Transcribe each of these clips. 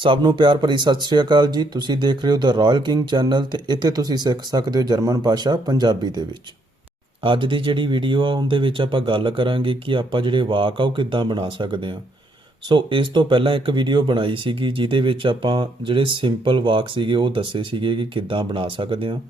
ਸਭ ਨੂੰ ਪਿਆਰ ਭਰੀ ਸਤਿ ਸ਼੍ਰੀ ਅਕਾਲ ਜੀ। ਤੁਸੀਂ ਦੇਖ ਰਹੇ ਹੋ ਦ ਰਾਇਲ ਕਿੰਗ ਚੈਨਲ ਤੇ ਇੱਥੇ ਤੁਸੀਂ ਸਿੱਖ ਸਕਦੇ ਹੋ ਜਰਮਨ ਭਾਸ਼ਾ ਪੰਜਾਬੀ ਦੇ ਵਿੱਚ। ਅੱਜ ਦੀ ਜਿਹੜੀ ਵੀਡੀਓ ਆ, ਉਹਦੇ ਵਿੱਚ ਆਪਾਂ ਗੱਲ ਕਰਾਂਗੇ ਕਿ ਆਪਾਂ ਜਿਹੜੇ ਵਾਕ ਆ, ਉਹ ਕਿੱਦਾਂ ਬਣਾ ਸਕਦੇ ਆ ਸੋ ਇਸ ਤੋਂ ਪਹਿਲਾਂ ਇੱਕ ਵੀਡੀਓ ਬਣਾਈ ਸੀਗੀ, ਜਿਹਦੇ ਵਿੱਚ ਆਪਾਂ ਜਿਹੜੇ ਸਿੰਪਲ ਵਾਕ ਸੀਗੇ, ਉਹ ਦੱਸੇ ਸੀਗੇ ਕਿ ਕਿੱਦਾਂ ਬਣਾ ਸਕਦੇ ਆ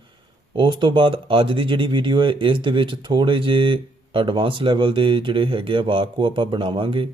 ਉਸ ਤੋਂ ਬਾਅਦ ਅੱਜ ਦੀ ਜਿਹੜੀ ਵੀਡੀਓ ਹੈ, ਇਸ ਦੇ ਵਿੱਚ ਥੋੜੇ ਜਿਹੇ ਐਡਵਾਂਸ ਲੈਵਲ ਦੇ ਜਿਹੜੇ ਹੈਗੇ ਆ ਵਾਕ, ਉਹ ਆਪਾਂ ਬਣਾਵਾਂਗੇ।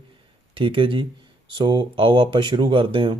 ਠੀਕ ਹੈ ਜੀ। ਸੋ ਆਓ ਆਪਾਂ ਸ਼ੁਰੂ ਕਰਦੇ ਹਾਂ।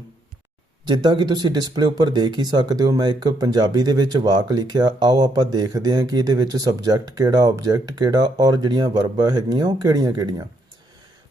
ਜਿੱਦਾਂ ਕਿ ਤੁਸੀਂ ਡਿਸਪਲੇ ਉੱਪਰ ਦੇਖ ਹੀ ਸਕਦੇ ਹੋ, ਮੈਂ ਇੱਕ ਪੰਜਾਬੀ ਦੇ ਵਿੱਚ ਵਾਕ ਲਿਖਿਆ। ਆਓ ਆਪਾਂ ਦੇਖਦੇ ਹਾਂ ਕਿ ਇਹਦੇ ਵਿੱਚ ਸਬਜੈਕਟ ਕਿਹੜਾ ਆਬਜੈਕਟ ਕਿਹੜਾ ਔਰ ਜਿਹੜੀਆਂ ਵਰਬਾਂ ਹੈਗੀਆਂ ਉਹ ਕਿਹੜੀਆਂ-ਕਿਹੜੀਆਂ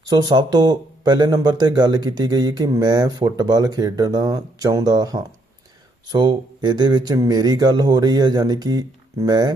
ਸੋ ਸਭ ਤੋਂ ਪਹਿਲੇ ਨੰਬਰ ਤੇ ਗੱਲ ਕੀਤੀ ਗਈ ਹੈ ਕਿ ਮੈਂ ਫੁੱਟਬਾਲ ਖੇਡਣਾ ਚਾਹੁੰਦਾ ਹਾਂ। ਸੋ ਇਹਦੇ ਵਿੱਚ ਮੇਰੀ ਗੱਲ ਹੋ ਰਹੀ ਹੈ, ਯਾਨੀ ਕਿ ਮੈਂ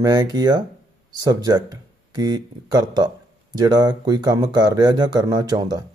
ਮੈਂ ਕੀ ਆ? ਸਬਜੈਕਟ ਕੀ ਕਰਤਾ, ਜਿਹੜਾ ਕੋਈ ਕੰਮ ਕਰ ਰਿਹਾ ਜਾਂ ਕਰਨਾ ਚਾਹੁੰਦਾ।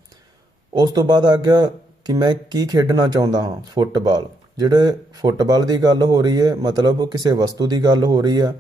ਉਸ ਤੋਂ ਬਾਅਦ ਆ ਗਿਆ ਕਿ ਮੈਂ ਕੀ ਖੇਡਣਾ ਚਾਹੁੰਦਾ ਹਾਂ ਫੁੱਟਬਾਲ। ਜਿਹੜੇ ਫੁੱਟਬਾਲ ਦੀ ਗੱਲ ਹੋ ਰਹੀ ਹੈ, ਮਤਲਬ ਕਿਸੇ ਵਸਤੂ ਦੀ ਗੱਲ ਹੋ ਰਹੀ ਆ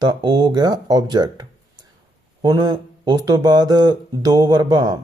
ਤਾਂ ਉਹ ਹੋ ਗਿਆ ਆਬਜੈਕਟ ਹੁਣ ਉਸ ਤੋਂ ਬਾਅਦ ਦੋ ਵਰਬਾਂ।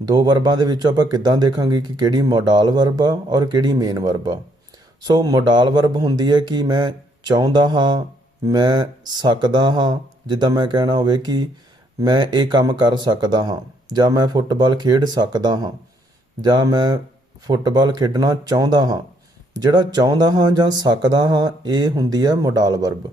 ਦੋ ਵਰਬਾਂ ਦੇ ਵਿੱਚੋਂ ਆਪਾਂ ਕਿੱਦਾਂ ਦੇਖਾਂਗੇ ਕਿ ਕਿਹੜੀ ਮੋਡਾਲ ਵਰਬ ਆ ਔਰ ਕਿਹੜੀ ਮੇਨ ਵਰਬ ਆ। ਸੋ ਮੋਡਾਲ ਵਰਬ ਹੁੰਦੀ ਹੈ ਕਿ ਮੈਂ ਚਾਹੁੰਦਾ ਹਾਂ, ਮੈਂ ਸਕਦਾ ਹਾਂ, ਜਿੱਦਾਂ ਮੈਂ ਕਹਿਣਾ ਹੋਵੇ ਕਿ ਮੈਂ ਇਹ ਕੰਮ ਕਰ ਸਕਦਾ ਹਾਂ, ਜਾਂ ਮੈਂ ਫੁੱਟਬਾਲ ਖੇਡ ਸਕਦਾ ਹਾਂ, ਜਾਂ ਮੈਂ ਫੁੱਟਬਾਲ ਖੇਡਣਾ ਚਾਹੁੰਦਾ ਹਾਂ। ਜਿਹੜਾ ਚਾਹੁੰਦਾ ਹਾਂ ਜਾਂ ਸਕਦਾ ਹਾਂ, ਇਹ ਹੁੰਦੀ ਹੈ ਮੋਡਾਲ ਵਰਬ।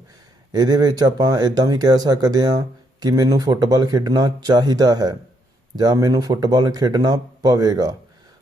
ਇਹਦੇ ਵਿੱਚ ਆਪਾਂ ਇਦਾਂ ਵੀ ਕਹਿ ਸਕਦੇ ਹਾਂ ਕਿ ਮੈਨੂੰ ਫੁੱਟਬਾਲ ਖੇਡਣਾ ਚਾਹੀਦਾ ਹੈ ਜਾਂ ਮੈਨੂੰ ਫੁੱਟਬਾਲ ਖੇਡਣਾ ਪਵੇਗਾ।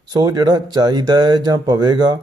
ਸੋ ਜਿਹੜਾ ਚਾਹੀਦਾ ਹੈ ਜਾਂ ਪਵੇਗਾ,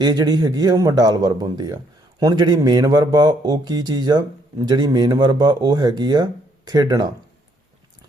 ਇਹ ਜਿਹੜੀ ਹੈਗੀ ਹੈ ਉਹ ਮੋਡਾਲ ਵਰਬ ਹੁੰਦੀ ਆ। ਹੁਣ ਜਿਹੜੀ ਮੇਨ ਵਰਬ ਆ, ਉਹ ਕੀ ਚੀਜ਼ ਆ? ਜਿਹੜੀ ਮੇਨ ਵਰਬ ਆ, ਉਹ ਹੈਗੀ ਆ ਖੇਡਣਾ।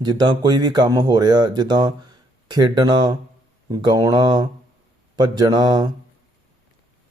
ਜਿੱਦਾਂ ਕੋਈ ਵੀ ਕੰਮ ਹੋ ਰਿਹਾ, ਜਿੱਦਾਂ ਖੇਡਣਾ, ਗਾਉਣਾ ਭੱਜਣਾ,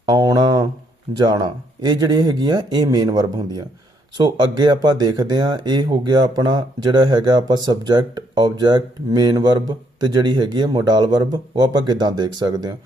ਆਉਣਾ, ਜਾਣਾ। ਇਹ ਜਿਹੜੀਆਂ ਹੈਗੀਆਂ, ਇਹ ਮੇਨ ਵਰਬ ਹੁੰਦੀਆਂ। ਸੋ ਅੱਗੇ ਆਪਾਂ ਦੇਖਦੇ ਹਾਂ, ਇਹ ਹੋ ਗਿਆ ਆਪਣਾ ਜਿਹੜਾ ਹੈਗਾ ਆਪਾਂ ਸਬਜੈਕਟ ਆਬਜੈਕਟ ਮੇਨ ਵਰਬ ਤੇ ਜਿਹੜੀ ਹੈਗੀ ਹੈ ਮੋਡਾਲ ਵਰਬ ਉਹ ਆਪਾਂ ਕਿਦਾਂ ਦੇਖ ਸਕਦੇ ਹਾਂ।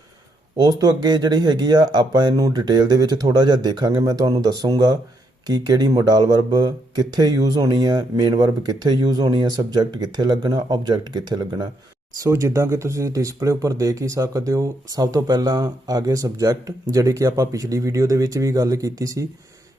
ਉਸ ਤੋਂ ਅੱਗੇ ਜਿਹੜੀ ਹੈਗੀ ਆ, ਆਪਾਂ ਇਹਨੂੰ ਡਿਟੇਲ ਦੇ ਵਿੱਚ ਥੋੜਾ ਜਿਹਾ ਦੇਖਾਂਗੇ, ਮੈਂ ਤੁਹਾਨੂੰ ਦੱਸੂਗਾ ਕਿ ਕਿਹੜੀ ਮੋਡਾਲ ਵਰਬ ਕਿੱਥੇ ਯੂਜ਼ ਹੋਣੀ ਹੈ ਮੇਨ ਵਰਬ ਕਿੱਥੇ ਯੂਜ਼ ਹੋਣੀ ਹੈ ਸਬਜੈਕਟ ਕਿੱਥੇ ਲੱਗਣਾ ਆਬਜੈਕਟ ਕਿੱਥੇ ਲੱਗਣਾ। ਸੋ ਜਿੱਦਾਂ ਕਿ ਤੁਸੀਂ ਡਿਸਪਲੇ ਉੱਪਰ ਦੇਖ ਹੀ ਸਕਦੇ ਹੋ, ਸਭ ਤੋਂ ਪਹਿਲਾਂ ਆ ਗਏ ਸਬਜੈਕਟ ਜਿਹੜੇ ਕਿ ਆਪਾਂ ਪਿਛਲੀ ਵੀਡੀਓ ਦੇ ਵਿੱਚ ਵੀ ਗੱਲ ਕੀਤੀ ਸੀ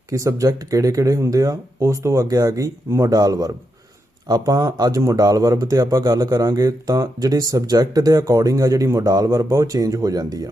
ਕਿ ਸਬਜੈਕਟ ਕਿਹੜੇ-ਕਿਹੜੇ ਹੁੰਦੇ ਆ, ਉਸ ਤੋਂ ਅੱਗੇ ਆ ਗਈ ਮੋਡਾਲ ਵਰਬ ਆਪਾਂ ਅੱਜ ਮੋਡਾਲ ਵਰਬ ਤੇ ਆਪਾਂ ਗੱਲ ਕਰਾਂਗੇ ਤਾਂ ਜਿਹੜੀ ਸਬਜੈਕਟ ਦੇ ਅਕੋਰਡਿੰਗ ਆ ਜਿਹੜੀ ਮੋਡਾਲ ਵਰਬ ਆ, ਉਹ ਚੇਂਜ ਹੋ ਜਾਂਦੀ ਆ।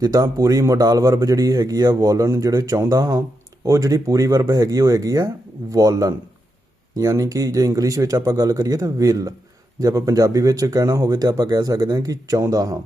ਜਿੱਦਾਂ ਪੂਰੀ ਮੋਡਾਲ ਵਰਬ ਜਿਹੜੀ ਹੈਗੀ ਆ, ਵੋਲਨ ਜਿਹੜੇ ਚਾਹੁੰਦਾ ਹਾਂ, ਉਹ ਜਿਹੜੀ ਪੂਰੀ ਵਰਬ ਹੈਗੀ ਉਹ ਹੈਗੀ ਆ ਵੋਲਨ। ਯਾਨੀ ਕਿ ਜੇ ਇੰਗਲਿਸ਼ ਵਿੱਚ ਆਪਾਂ ਗੱਲ ਕਰੀਏ ਤਾਂ ਵਿਲ ਜੇ ਆਪਾਂ ਪੰਜਾਬੀ ਵਿੱਚ ਕਹਿਣਾ ਹੋਵੇ ਤੇ ਆਪਾਂ ਕਹਿ ਸਕਦੇ ਹਾਂ ਕਿ ਚਾਹੁੰਦਾ ਹਾਂ।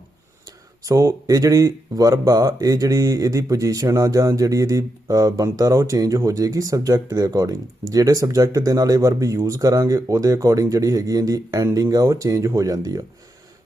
ਸੋ ਇਹ ਜਿਹੜੀ ਵਰਬ ਆ, ਇਹ ਜਿਹੜੀ ਇਹਦੀ ਪੋਜੀਸ਼ਨ ਆ ਜਾਂ ਜਿਹੜੀ ਇਹਦੀ ਬਣਤਰ ਆ, ਉਹ ਚੇਂਜ ਹੋ ਜਾਏਗੀ ਸਬਜੈਕਟ ਦੇ ਅਕੋਰਡਿੰਗ ਜਿਹੜੇ ਸਬਜੈਕਟ ਦੇ ਨਾਲ ਇਹ ਵਰਬ ਯੂਜ਼ ਕਰਾਂਗੇ, ਉਹਦੇ ਅਕੋਰਡਿੰਗ ਜਿਹੜੀ ਹੈਗੀ ਇਹਦੀ ਐਂਡਿੰਗ ਆ, ਉਹ ਚੇਂਜ ਹੋ ਜਾਂਦੀ ਆ।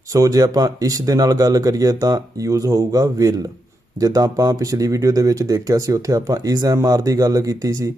ਸੋ ਜੇ ਆਪਾਂ ਇਸ਼ ਦੇ ਨਾਲ ਗੱਲ ਕਰੀਏ ਤਾਂ ਯੂਜ਼ ਹੋਊਗਾ ਵਿਲ ਜਿੱਦਾਂ ਆਪਾਂ ਪਿਛਲੀ ਵੀਡੀਓ ਦੇ ਵਿੱਚ ਦੇਖਿਆ ਸੀ, ਉੱਥੇ ਆਪਾਂ ਇਜ਼ ਐਮ ਆਰ ਦੀ ਗੱਲ ਕੀਤੀ ਸੀ।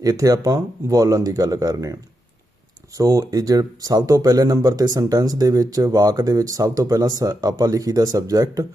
ਇੱਥੇ ਆਪਾਂ ਵੋਲਨ ਦੀ ਗੱਲ ਕਰਨੇ ਆ। ਸੋ ਇਹ ਜਿਹੜਾ ਸਭ ਤੋਂ ਪਹਿਲੇ ਨੰਬਰ ਤੇ ਸੈਂਟੈਂਸ ਦੇ ਵਿੱਚ, ਵਾਕ ਦੇ ਵਿੱਚ ਸਭ ਤੋਂ ਪਹਿਲਾਂ ਸ- ਆਪਾਂ ਲਿਖੀਦਾ ਸਬਜੈਕਟ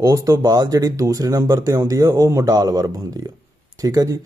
ਉਸ ਤੋਂ ਬਾਅਦ ਜਿਹੜੀ ਦੂਸਰੇ ਨੰਬਰ ਤੇ ਆਉਂਦੀ ਆ, ਉਹ ਮੋਡਾਲ ਵਰਬ ਹੁੰਦੀ ਆ। ਠੀਕ ਆ ਜੀ?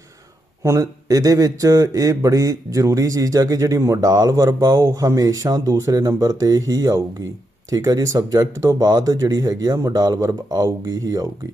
ਹੁਣ ਇਹਦੇ ਵਿੱਚ ਇਹ ਬੜੀ ਜ਼ਰੂਰੀ ਚੀਜ਼ ਆ ਕਿ ਜਿਹੜੀ ਮੋਡਾਲ ਵਰਬ ਆ, ਉਹ ਹਮੇਸ਼ਾ ਦੂਸਰੇ ਨੰਬਰ ਤੇ ਹੀ ਆਊਗੀ। ਠੀਕ ਆ ਜੀ? ਸਬਜੈਕਟ ਤੋਂ ਬਾਅਦ ਜਿਹੜੀ ਹੈਗੀ ਆ ਮੋਡਾਲ ਵਰਬ ਆਊਗੀ ਹੀ ਆਊਗੀ।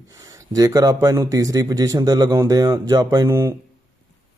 ਜੇਕਰ ਆਪਾਂ ਇਹਨੂੰ ਤੀਸਰੀ ਪੋਜੀਸ਼ਨ ਤੇ ਲਗਾਉਂਦੇ ਆ, ਜਾਂ ਆਪਾਂ ਇਹਨੂੰ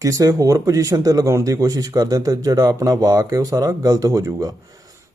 ਕਿਸੇ ਹੋਰ ਪੋਜੀਸ਼ਨ ਤੇ ਲਗਾਉਣ ਦੀ ਕੋਸ਼ਿਸ਼ ਕਰਦੇ ਹਾਂ ਤਾਂ ਜਿਹੜਾ ਆਪਣਾ ਵਾਕ ਹੈ ਉਹ ਸਾਰਾ ਗਲਤ ਹੋ ਜਾਊਗਾ।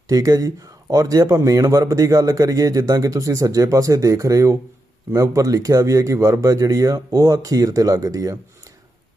ਠੀਕ ਹੈ ਜੀ? ਔਰ ਜੇ ਆਪਾਂ ਮੇਨ ਵਰਬ ਦੀ ਗੱਲ ਕਰੀਏ, ਜਿੱਦਾਂ ਕਿ ਤੁਸੀਂ ਸੱਜੇ ਪਾਸੇ ਦੇਖ ਰਹੇ ਹੋ, ਮੈਂ ਉੱਪਰ ਲਿਖਿਆ ਵੀ ਹੈ ਕਿ ਵਰਬ ਹੈ ਜਿਹੜੀ ਆ, ਉਹ ਅਖੀਰ ਤੇ ਲੱਗਦੀ ਆ।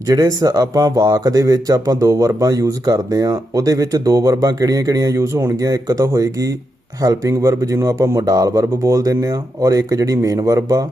ਜਿਹੜੇ ਸ- ਆਪਾਂ ਵਾਕ ਦੇ ਵਿੱਚ ਆਪਾਂ ਦੋ ਵਰਬਾਂ ਯੂਜ਼ ਕਰਦੇ ਆ ਉਹਦੇ ਵਿੱਚ ਦੋ ਵਰਬਾਂ ਕਿਹੜੀਆਂ-ਕਿਹੜੀਆਂ ਯੂਜ਼ ਹੋਣਗੀਆਂ? ਇੱਕ ਤਾਂ ਹੋਏਗੀ ਹੈਲਪਿੰਗ ਵਰਬ ਜਿਹਨੂੰ ਆਪਾਂ ਮੋਡਾਲ ਵਰਬ ਬੋਲ ਦਿੰਨੇ ਆ ਔਰ ਇੱਕ ਜਿਹੜੀ ਮੇਨ ਵਰਬ ਆ,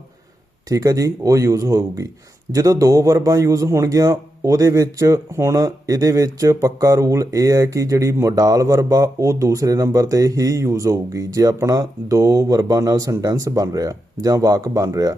ਠੀਕ ਹੈ ਜੀ, ਉਹ ਯੂਜ਼ ਹੋਊਗੀ। ਜਦੋਂ ਦੋ ਵਰਬਾਂ ਯੂਜ਼ ਹੋਣਗੀਆਂ ਉਹਦੇ ਵਿੱਚ ਹੁਣ ਇਹਦੇ ਵਿੱਚ ਪੱਕਾ ਰੂਲ ਇਹ ਹੈ ਕਿ ਜਿਹੜੀ ਮੋਡਾਲ ਵਰਬ ਆ, ਉਹ ਦੂਸਰੇ ਨੰਬਰ ਤੇ ਹੀ ਯੂਜ਼ ਹੋਊਗੀ, ਜੇ ਆਪਣਾ ਦੋ ਵਰਬਾਂ ਨਾਲ ਸੈਂਟੈਂਸ ਬਣ ਰਿਹਾ, ਜਾਂ ਵਾਕ ਬਣ ਰਿਹਾ।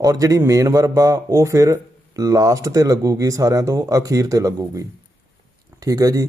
ਔਰ ਜਿਹੜੀ ਮੇਨ ਵਰਬ ਆ, ਉਹ ਫਿਰ ਲਾਸਟ ਤੇ ਲੱਗੂਗੀ ਸਾਰਿਆਂ ਤੋਂ, ਅਖੀਰ ਤੇ ਲੱਗੂਗੀ। ਠੀਕ ਹੈ ਜੀ?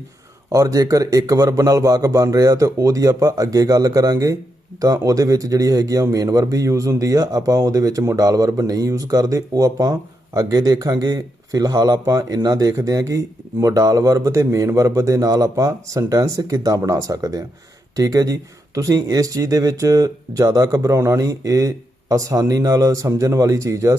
ਔਰ ਜੇਕਰ ਇੱਕ ਵਰਬ ਨਾਲ ਵਾਕ ਬਣ ਰਿਹਾ ਤੇ ਉਹਦੀ ਆਪਾਂ ਅੱਗੇ ਗੱਲ ਕਰਾਂਗੇ, ਤਾਂ ਉਹਦੇ ਵਿੱਚ ਜਿਹੜੀ ਹੈਗੀ ਆ ਮੇਨ ਵਰਬ ਹੀ ਯੂਜ਼ ਹੁੰਦੀ ਆ। ਆਪਾਂ ਉਹਦੇ ਵਿੱਚ ਮੋਡਾਲ ਵਰਬ ਨਹੀਂ ਯੂਜ਼ ਕਰਦੇ, ਉਹ ਆਪਾਂ ਅੱਗੇ ਦੇਖਾਂਗੇ। ਫਿਲਹਾਲ ਆਪਾਂ ਇੰਨਾ ਦੇਖਦੇ ਹਾਂ ਕਿ ਮੋਡਾਲ ਵਰਬ ਤੇ ਮੇਨ ਵਰਬ ਦੇ ਨਾਲ ਆਪਾਂ ਸੈਂਟੈਂਸ ਕਿੱਦਾਂ ਬਣਾ ਸਕਦੇ ਹਾਂ। ਠੀਕ ਹੈ ਜੀ? ਤੁਸੀਂ ਇਸ ਚੀਜ਼ ਦੇ ਵਿੱਚ ਜ਼ਿਆਦਾ ਘਬਰਾਉਣਾ ਨਹੀਂ, ਇਹ ਆਸਾਨੀ ਨਾਲ ਸਮਝਣ ਵਾਲੀ ਚੀਜ਼ ਆ।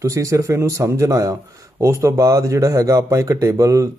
ਤੁਸੀਂ ਸਿਰਫ ਇਹਨੂੰ ਸਮਝਣਾ ਆ। ਉਸ ਤੋਂ ਬਾਅਦ ਜਿਹੜਾ ਹੈਗਾ ਆਪਾਂ ਇੱਕ ਟੇਬਲ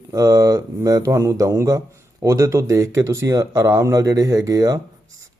ਮੈਂ ਤੁਹਾਨੂੰ ਦਊਂਗਾ। ਉਹਦੇ ਤੋਂ ਦੇਖ ਕੇ ਤੁਸੀਂ ਆਰਾਮ ਨਾਲ ਜਿਹੜੇ ਹੈਗੇ ਆ,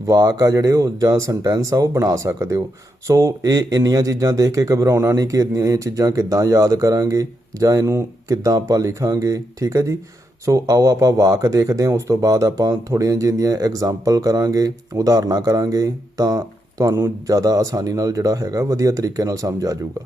ਵਾਕ ਆ ਜਿਹੜੇ ਉਹ ਜਾਂ ਸੈਂਟੈਂਸ ਆ ਉਹ ਬਣਾ ਸਕਦੇ ਹੋ। ਸੋ ਇਹ ਇੰਨੀਆਂ ਚੀਜ਼ਾਂ ਦੇਖ ਕੇ ਘਬਰਾਉਣਾ ਨਹੀਂ ਕਿ ਇੰਨੀਆਂ ਚੀਜ਼ਾਂ ਕਿੱਦਾਂ ਯਾਦ ਕਰਾਂਗੇ। ਜਾਂ ਇਹਨੂੰ ਕਿੱਦਾਂ ਆਪਾਂ ਲਿਖਾਂਗੇ, ਠੀਕ ਹੈ ਜੀ? ਸੋ ਆਓ ਆਪਾਂ ਵਾਕ ਦੇਖਦੇ ਹਾਂ, ਉਸ ਤੋਂ ਬਾਅਦ ਆਪਾਂ ਥੋੜੀਆਂ ਜਿਹੀਆਂ ਐਗਜ਼ਾਮਪਲ ਕਰਾਂਗੇ, ਉਦਾਹਰਨਾਂ ਕਰਾਂਗੇ, ਤਾਂ ਤੁਹਾਨੂੰ ਜ਼ਿਆਦਾ ਆਸਾਨੀ ਨਾਲ ਜਿਹੜਾ ਹੈਗਾ ਵਧੀਆ ਤਰੀਕੇ ਨਾਲ ਸਮਝ ਆ ਜਾਊਗਾ।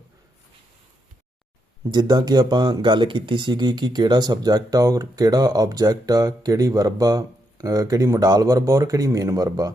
ਜਿੱਦਾਂ ਕਿ ਆਪਾਂ ਗੱਲ ਕੀਤੀ ਸੀਗੀ ਕਿ ਕਿਹੜਾ ਸਬਜੈਕਟ ਆ ਔਰ ਕਿਹੜਾ ਆਬਜੈਕਟ ਆ, ਕਿਹੜੀ ਵਰਬ ਆ ਕਿਹੜੀ ਮੋਡਾਲ ਵਰਬ ਆ ਔਰ ਕਿਹੜੀ ਮੇਨ ਵਰਬ ਆ।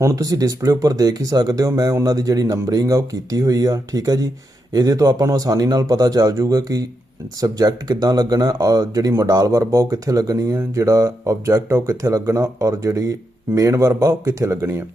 ਹੁਣ ਤੁਸੀਂ ਡਿਸਪਲੇ ਉੱਪਰ ਦੇਖ ਹੀ ਸਕਦੇ ਹੋ, ਮੈਂ ਉਹਨਾਂ ਦੀ ਜਿਹੜੀ ਨੰਬਰਿੰਗ ਆ ਉਹ ਕੀਤੀ ਹੋਈ ਆ, ਠੀਕ ਹੈ ਜੀ? ਇਹਦੇ ਤੋਂ ਆਪਾਂ ਨੂੰ ਆਸਾਨੀ ਨਾਲ ਪਤਾ ਚੱਲ ਜਾਊਗਾ ਕਿ ਸਬਜੈਕਟ ਕਿੱਦਾਂ ਲੱਗਣਾ ਔਰ ਜਿਹੜੀ ਮੋਡਾਲ ਵਰਬ ਆ ਉਹ ਕਿੱਥੇ ਲੱਗਣੀ ਹੈ ਜਿਹੜਾ ਆਬਜੈਕਟ ਆ ਉਹ ਕਿੱਥੇ ਲੱਗਣਾ, ਔਰ ਜਿਹੜੀ ਮੇਨ ਵਰਬ ਆ ਉਹ ਕਿੱਥੇ ਲੱਗਣੀ ਹੈ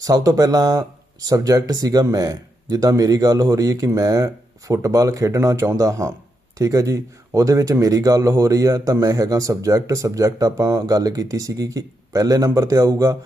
ਸਭ ਤੋਂ ਪਹਿਲਾਂ ਸਬਜੈਕਟ ਸੀਗਾ ਮੈਂ। ਜਿੱਦਾਂ ਮੇਰੀ ਗੱਲ ਹੋ ਰਹੀ ਹੈ ਕਿ ਮੈਂ ਫੁੱਟਬਾਲ ਖੇਡਣਾ ਚਾਹੁੰਦਾ ਹਾਂ, ਠੀਕ ਹੈ ਜੀ? ਉਹਦੇ ਵਿੱਚ ਮੇਰੀ ਗੱਲ ਹੋ ਰਹੀ ਹੈ, ਤਾਂ ਮੈਂ ਹੈਗਾ ਸਬਜੈਕਟ ਸਬਜੈਕਟ ਆਪਾਂ ਗੱਲ ਕੀਤੀ ਸੀਗੀ ਕਿ ਪਹਿਲੇ ਨੰਬਰ ਤੇ ਆਊਗਾ,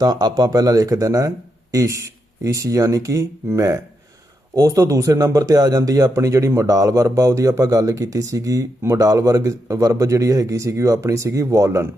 ਤਾਂ ਆਪਾਂ ਪਹਿਲਾਂ ਲਿਖ ਦੇਣਾ, ਇਸ਼। ਇਸ਼ ਯਾਨੀ ਕਿ ਮੈਂ। ਉਸ ਤੋਂ ਦੂਸਰੇ ਨੰਬਰ ਤੇ ਆ ਜਾਂਦੀ ਹੈ ਆਪਣੀ ਜਿਹੜੀ ਮੋਡਾਲ ਵਰਬ ਆ ਉਹਦੀ ਆਪਾਂ ਗੱਲ ਕੀਤੀ ਸੀਗੀ। ਮੋਡਾਲ ਵਰਗ ਵਰਬ ਜਿਹੜੀ ਹੈਗੀ ਸੀਗੀ ਉਹ ਆਪਣੀ ਸੀਗੀ ਵੋਲਨ।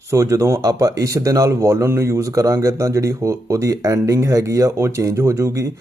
ਸੋ ਜਦੋਂ ਆਪਾਂ ਇਸ਼ ਦੇ ਨਾਲ ਵੋਲਨ ਨੂੰ ਯੂਜ਼ ਕਰਾਂਗੇ ਤਾਂ ਜਿਹੜੀ ਹੋ- ਉਹਦੀ ਐਂਡਿੰਗ ਹੈਗੀ ਆ ਉਹ ਚੇਂਜ ਹੋ ਜਾਊਗੀ।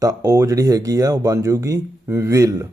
ਤਾਂ ਉਹ ਜਿਹੜੀ ਹੈਗੀ ਆ ਉਹ ਬਣ ਜਾਊਗੀ ਵਿਲ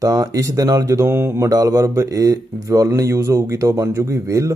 ਤਾਂ ਇਸ ਦੇ ਨਾਲ ਜਦੋਂ ਮੋਡਾਲ ਵਰਬ ਇਹ ਵੋਲਨ ਯੂਜ਼ ਹੋਊਗੀ ਤਾਂ ਉਹ ਬਣ ਜਾਊਗੀ ਵਿਲ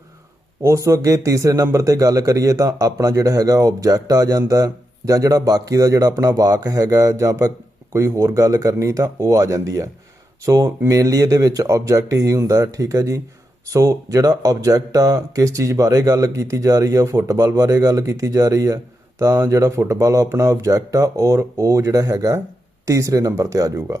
ਉਸ ਤੋਂ ਅੱਗੇ ਤੀਸਰੇ ਨੰਬਰ ਤੇ ਗੱਲ ਕਰੀਏ ਤਾਂ ਆਪਣਾ ਜਿਹੜਾ ਹੈਗਾ ਆਬਜੈਕਟ ਆ ਜਾਂਦਾ। ਹੈ, ਜਾਂ ਜਿਹੜਾ ਬਾਕੀ ਦਾ ਜਿਹੜਾ ਆਪਣਾ ਵਾਕ ਹੈਗਾ ਜਾਂ ਆਪਾਂ ਕੋਈ ਹੋਰ ਗੱਲ ਕਰਨੀ ਤਾਂ ਉਹ ਆ ਜਾਂਦੀ ਹੈ। ਸੋ ਮੇਨਲੀ ਇਹਦੇ ਵਿੱਚ ਆਬਜੈਕਟ ਹੀ ਹੁੰਦਾ, ਠੀਕ ਹੈ ਜੀ। ਸੋ ਜਿਹੜਾ ਆਬਜੈਕਟ ਆ, ਕਿਸ ਚੀਜ਼ ਬਾਰੇ ਗੱਲ ਕੀਤੀ ਜਾ ਰਹੀ ਹੈ, ਫੁੱਟਬਾਲ ਬਾਰੇ ਗੱਲ ਕੀਤੀ ਜਾ ਰਹੀ ਹੈ, ਤਾਂ ਜਿਹੜਾ ਫੁੱਟਬਾਲ ਆਪਣਾ ਆਬਜੈਕਟ ਆ, ਔਰ ਉਹ ਜਿਹੜਾ ਹੈਗਾ ਤੀਸਰੇ ਨੰਬਰ ਤੇ ਆ ਜਾਊਗਾ।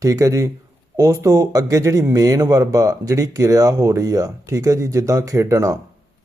ਠੀਕ ਹੈ ਜੀ। ਉਸ ਤੋਂ ਅੱਗੇ ਜਿਹੜੀ ਮੇਨ ਵਰਬ ਆ, ਜਿਹੜੀ ਕਿਰਿਆ ਹੋ ਰਹੀ ਆ, ਠੀਕ ਹੈ ਜੀ, ਜਿੱਦਾਂ ਖੇਡਣਾ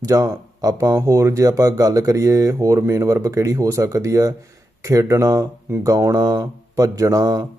ਜਾਂ ਆਪਾਂ ਹੋਰ ਜੇ ਆਪਾਂ ਗੱਲ ਕਰੀਏ ਹੋਰ ਮੇਨ ਵਰਬ ਕਿਹੜੀ ਹੋ ਸਕਦੀ ਹੈ? ਖੇਡਣਾ, ਗਾਉਣਾ, ਭੱਜਣਾ,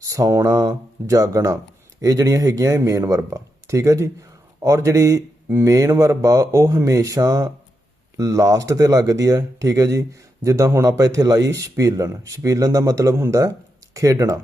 ਸੌਣਾ, ਜਾਗਣਾ। ਇਹ ਜਿਹੜੀਆਂ ਹੈਗੀਆਂ ਇਹ ਮੇਨ ਵਰਬ ਆ। ਠੀਕ ਹੈ ਜੀ? ਔਰ ਜਿਹੜੀ ਮੇਨ ਵਰਬ ਆ, ਉਹ ਹਮੇਸ਼ਾ ਲਾਸਟ ਤੇ ਲੱਗਦੀ ਹੈ। ਠੀਕ ਹੈ ਜੀ? ਜਿੱਦਾਂ ਹੁਣ ਆਪਾਂ ਇੱਥੇ ਲਾਈ ਸਪੀਲਨ। ਸਪੀਲਨ ਦਾ ਮਤਲਬ ਹੁੰਦਾ ਖੇਡਣਾ।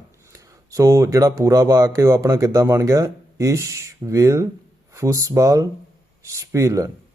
ਸੋ ਜਿਹੜਾ ਪੂਰਾ ਵਾਕ ਹੈ, ਉਹ ਆਪਣਾ ਕਿੱਦਾਂ ਬਣ ਗਿਆ? ਇਸ਼, ਵਿਲ ਫੁੱਟਬਾਲ ਸਪੀਲਨ।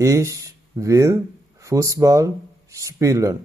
ਇਸ਼ ਵਿਲ ਫੁੱਟਬਾਲ ਸਪੀਲਨ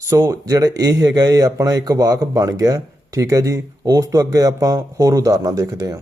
ਸੋ ਜਿਹੜਾ ਇਹ ਹੈਗਾ, ਇਹ ਆਪਣਾ ਇੱਕ ਵਾਕ ਬਣ ਗਿਆ। ਠੀਕ ਹੈ ਜੀ? ਉਸ ਤੋਂ ਅੱਗੇ ਆਪਾਂ ਹੋਰ ਉਦਾਹਰਨਾਂ ਦੇਖਦੇ ਹਾਂ।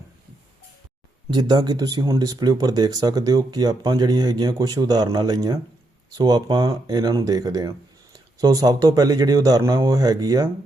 ਜਿੱਦਾਂ ਕਿ ਤੁਸੀਂ ਹੁਣ ਡਿਸਪਲੇ ਉੱਪਰ ਦੇਖ ਸਕਦੇ ਹੋ ਕਿ ਆਪਾਂ ਜਿਹੜੀਆਂ ਹੈਗੀਆਂ ਕੁਝ ਉਦਾਹਰਨਾਂ ਲਈਆਂ, ਸੋ ਆਪਾਂ ਇਹਨਾਂ ਨੂੰ ਦੇਖਦੇ ਹਾਂ। ਸੋ, ਸਭ ਤੋਂ ਪਹਿਲੀ ਜਿਹੜੀ ਉਦਾਹਰਨਾਂ ਉਹ ਹੈਗੀ ਆ,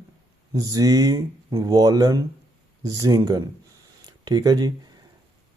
ਜੀ ਵੋਲਨ ਜ਼ਿੰਗਨ। ਠੀਕ ਹੈ ਜੀ?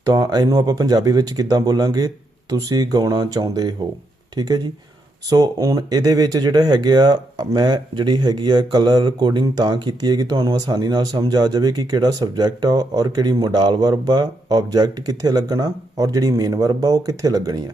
ਤਾਂ ਇਹਨੂੰ ਆਪਾਂ ਪੰਜਾਬੀ ਵਿੱਚ ਕਿੱਦਾਂ ਬੋਲਾਂਗੇ? ਤੁਸੀਂ ਗਾਉਣਾ ਚਾਹੁੰਦੇ ਹੋ। ਠੀਕ ਹੈ ਜੀ? ਸੋ ਹੁਣ ਇਹਦੇ ਵਿੱਚ ਜਿਹੜਾ ਹੈਗੇ ਆ, ਮੈਂ ਜਿਹੜੀ ਹੈਗੀ ਆ ਕਲਰ ਕੋਡਿੰਗ ਤਾਂ ਕੀਤੀ ਹੈ ਕਿ ਤੁਹਾਨੂੰ ਆਸਾਨੀ ਨਾਲ ਸਮਝ ਆ ਜਾਵੇ ਕਿ ਕਿਹੜਾ ਸਬਜੈਕਟ ਆ ਔਰ ਕਿਹੜੀ ਮੋਡਾਲ ਵਰਬ ਆ ਆਬਜੈਕਟ ਕਿੱਥੇ ਲੱਗਣਾ ਔਰ ਜਿਹੜੀ ਮੇਨ ਵਰਬ ਆ ਉਹ ਕਿੱਥੇ ਲੱਗਣੀ ਆ।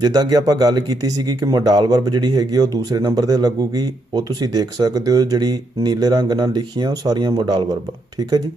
ਜਿੱਦਾਂ ਕਿ ਆਪਾਂ ਗੱਲ ਕੀਤੀ ਸੀਗੀ ਕਿ ਮੋਡਾਲ ਵਰਬ ਜਿਹੜੀ ਹੈਗੀ ਆ ਉਹ ਦੂਸਰੇ ਨੰਬਰ ਤੇ ਲੱਗੂਗੀ, ਉਹ ਤੁਸੀਂ ਦੇਖ ਸਕਦੇ ਹੋ ਜਿਹੜੀ ਨੀਲੇ ਰੰਗ ਨਾਲ ਲਿਖੀਆਂ ਉਹ ਸਾਰੀਆਂ ਮੋਡਾਲ ਵਰਬ ਆ। ਠੀਕ ਹੈ ਜੀ?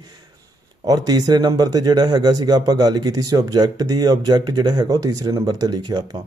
ਔਰ ਤੀਸਰੇ ਨੰਬਰ ਤੇ ਜਿਹੜਾ ਹੈਗਾ ਸੀਗਾ, ਆਪਾਂ ਗੱਲ ਕੀਤੀ ਸੀ ਆਬਜੈਕਟ ਦੀ। ਆਬਜੈਕਟ ਜਿਹੜਾ ਹੈਗਾ, ਉਹ ਤੀਸਰੇ ਨੰਬਰ ਤੇ ਲਿਖਿਆ ਆਪਾਂ।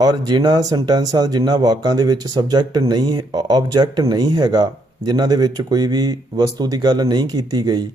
ਔਰ ਜਿਨ੍ਹਾਂ ਸੈਂਟੈਂਸਾਂ ਜਿਨ੍ਹਾਂ ਵਾਕਾਂ ਦੇ ਵਿੱਚ ਸਬਜੈਕਟ ਨਹੀਂ ਆਬਜੈਕਟ ਨਹੀਂ ਹੈਗਾ, ਜਿਨ੍ਹਾਂ ਦੇ ਵਿੱਚ ਕੋਈ ਵੀ ਵਸਤੂ ਦੀ ਗੱਲ ਨਹੀਂ ਕੀਤੀ ਗਈ,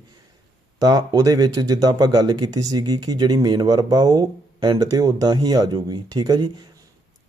ਤਾਂ ਉਹਦੇ ਵਿੱਚ ਜਿੱਦਾਂ ਆਪਾਂ ਗੱਲ ਕੀਤੀ ਸੀਗੀ ਕਿ ਜਿਹੜੀ ਮੇਨ ਵਰਬ ਆ, ਉਹ ਐਂਡ ਤੇ ਉਦਾਂ ਹੀ ਆ ਜਾਊਗੀ। ਠੀਕ ਹੈ ਜੀ?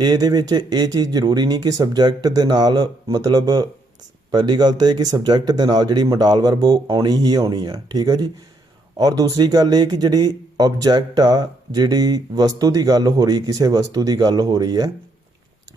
ਇਹਦੇ ਵਿੱਚ ਇਹ ਚੀਜ਼ ਜ਼ਰੂਰੀ ਨਹੀਂ ਕਿ ਸਬਜੈਕਟ ਦੇ ਨਾਲ ਮਤਲਬ ਪਹਿਲੀ ਗੱਲ ਤਾਂ ਇਹ ਕਿ ਸਬਜੈਕਟ ਦੇ ਨਾਲ ਜਿਹੜੀ ਮੋਡਾਲ ਵਰਬ ਉਹ ਆਉਣੀ ਹੀ ਆਉਣੀ ਆ, ਠੀਕ ਹੈ ਜੀ? ਔਰ ਦੂਸਰੀ ਗੱਲ ਇਹ ਕਿ ਜਿਹੜੀ ਆਬਜੈਕਟ ਆ, ਜਿਹੜੀ ਵਸਤੂ ਦੀ ਗੱਲ ਹੋ ਰਹੀ, ਕਿਸੇ ਵਸਤੂ ਦੀ ਗੱਲ ਹੋ ਰਹੀ ਹੈ,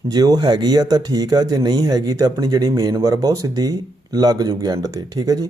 ਜੇ ਉਹ ਹੈਗੀ ਆ ਤਾਂ ਠੀਕ ਆ, ਜੇ ਨਹੀਂ ਹੈਗੀ ਤਾਂ ਆਪਣੀ ਜਿਹੜੀ ਮੇਨ ਵਰਬ ਆ ਉਹ ਸਿੱਧੀ ਲੱਗ ਜੂਗੀ ਐਂਡ ਤੇ, ਠੀਕ ਹੈ ਜੀ?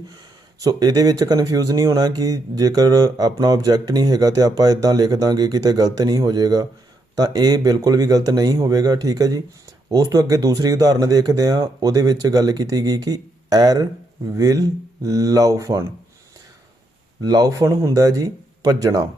ਸੋ ਇਹਦੇ ਵਿੱਚ ਕਨਫਿਊਜ਼ ਨਹੀਂ ਹੋਣਾ ਕਿ ਜੇਕਰ ਆਪਣਾ ਆਬਜੈਕਟ ਨਹੀਂ ਹੈਗਾ ਤੇ ਆਪਾਂ ਇਦਾਂ ਲਿਖ ਦਾਂਗੇ ਕਿਤੇ ਗਲਤ ਨਹੀਂ ਹੋ ਜਾਏਗਾ, ਤਾਂ ਇਹ ਬਿਲਕੁਲ ਵੀ ਗਲਤ ਨਹੀਂ ਹੋਵੇਗਾ, ਠੀਕ ਹੈ ਜੀ? ਉਸ ਤੋਂ ਅੱਗੇ ਦੂਸਰੀ ਉਦਾਹਰਨ ਦੇਖਦੇ ਹਾਂ। ਉਹਦੇ ਵਿੱਚ ਗੱਲ ਕੀਤੀ ਗਈ ਕਿ ਐਰ ਵਿਲ ਲਾਉਫਨ। ਲਾਉਫਨ ਹੁੰਦਾ ਜੀ ਭੱਜਣਾ।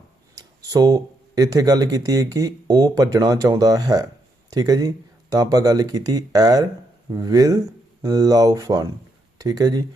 ਸੋ ਇੱਥੇ ਗੱਲ ਕੀਤੀ ਹੈ ਕਿ ਉਹ ਭੱਜਣਾ ਚਾਹੁੰਦਾ ਹੈ। ਠੀਕ ਹੈ ਜੀ? ਤਾਂ ਆਪਾਂ ਗੱਲ ਕੀਤੀ ਐਰ ਵਿਲ ਲਾਉਫਨ। ਠੀਕ ਹੈ ਜੀ?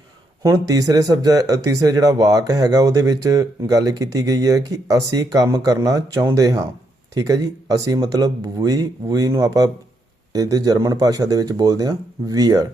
ਹੁਣ ਤੀਸਰੇ ਸਬਜੈ, ਤੀਸਰੇ ਜਿਹੜਾ ਵਾਕ ਹੈਗਾ, ਉਹਦੇ ਵਿੱਚ ਗੱਲ ਕੀਤੀ ਗਈ ਹੈ ਕਿ ਅਸੀਂ ਕੰਮ ਕਰਨਾ ਚਾਹੁੰਦੇ ਹਾਂ। ਠੀਕ ਹੈ ਜੀ? ਅਸੀਂ ਮਤਲਬ ਵੀ ਵੀ ਨੂੰ ਆਪਾਂ ਇਹਦੇ ਜਰਮਨ ਭਾਸ਼ਾ ਦੇ ਵਿੱਚ ਬੋਲਦੇ ਹਾਂ, ਵੀਅਰ।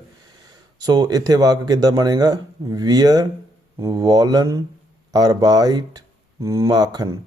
ਸੋ ਇੱਥੇ ਵਾਕ ਕਿੱਦਾਂ ਬਣੇਗਾ? ਵੀਅਰ, ਵੋਲਨ ਆਰਬਾਈਟ ਮਾਖਨ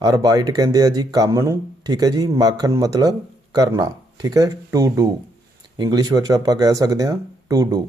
ਆਰਬਾਈਟ ਕਹਿੰਦੇ ਆ ਜੀ ਕੰਮ ਨੂੰ, ਠੀਕ ਹੈ ਜੀ? ਮਾਖਨ ਮਤਲਬ ਕਰਨਾ, ਠੀਕ ਹੈ? ਟੂ ਡੂ ਇੰਗਲਿਸ਼ ਵਿੱਚ ਆਪਾਂ ਕਹਿ ਸਕਦੇ ਹਾਂ ਟੂ ਡੂ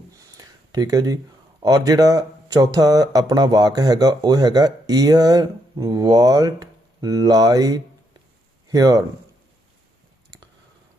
ਠੀਕ ਹੈ ਜੀ? ਔਰ ਜਿਹੜਾ ਚੌਥਾ ਆਪਣਾ ਵਾਕ ਹੈਗਾ, ਉਹ ਹੈਗਾ ਈਅਰ ਵਾਲਟ ਲਾਈਟ ਹਿਅਰਨ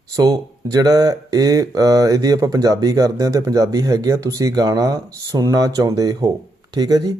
ਸੋ ਜਿਹੜਾ ਇਹ ਇਹਦੀ ਆਪਾਂ ਪੰਜਾਬੀ ਕਰਦੇ ਹਾਂ ਤੇ ਪੰਜਾਬੀ ਹੈਗੀ ਆ, ਤੁਸੀਂ ਗਾਣਾ ਸੁਣਨਾ ਚਾਹੁੰਦੇ ਹੋ। ਠੀਕ ਹੈ ਜੀ?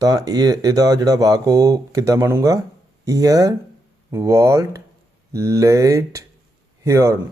ਤਾਂ ਇਹ, ਇਹਦਾ ਜਿਹੜਾ ਵਾਕ ਉਹ ਕਿੱਦਾਂ ਬਣੂਗਾ? ਈਅਰ ਵਾਲਟ ਲੇਟ ਹਿਅਰਨ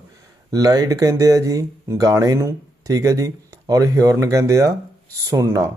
ਲਾਈਟ ਕਹਿੰਦੇ ਆ ਜੀ ਗਾਣੇ ਨੂੰ, ਠੀਕ ਹੈ ਜੀ? ਔਰ ਹਿਅਰਨ ਕਹਿੰਦੇ ਆ ਸੁਣਨਾ।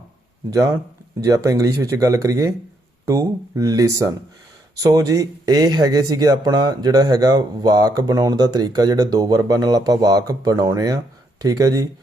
ਜਾਂ ਜੇ ਆਪਾਂ ਇੰਗਲਿਸ਼ ਵਿੱਚ ਗੱਲ ਕਰੀਏ ਟੂ ਲਿਸਨ ਸੋ ਜੀ, ਇਹ ਹੈਗੇ ਸੀਗੇ ਆਪਣਾ ਜਿਹੜਾ ਹੈਗਾ ਵਾਕ ਬਣਾਉਣ ਦਾ ਤਰੀਕਾ, ਜਿਹੜਾ ਦੋ ਵਰਬਾਂ ਨਾਲ ਆਪਾਂ ਵਾਕ ਬਣਾਉਣੇ ਆ। ਠੀਕ ਹੈ ਜੀ?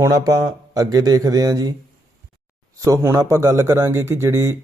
ਹੁਣ ਆਪਾਂ ਅੱਗੇ ਦੇਖਦੇ ਹਾਂ ਜੀ। ਸੋ ਹੁਣ ਆਪਾਂ ਗੱਲ ਕਰਾਂਗੇ ਕਿ ਜਿਹੜੀ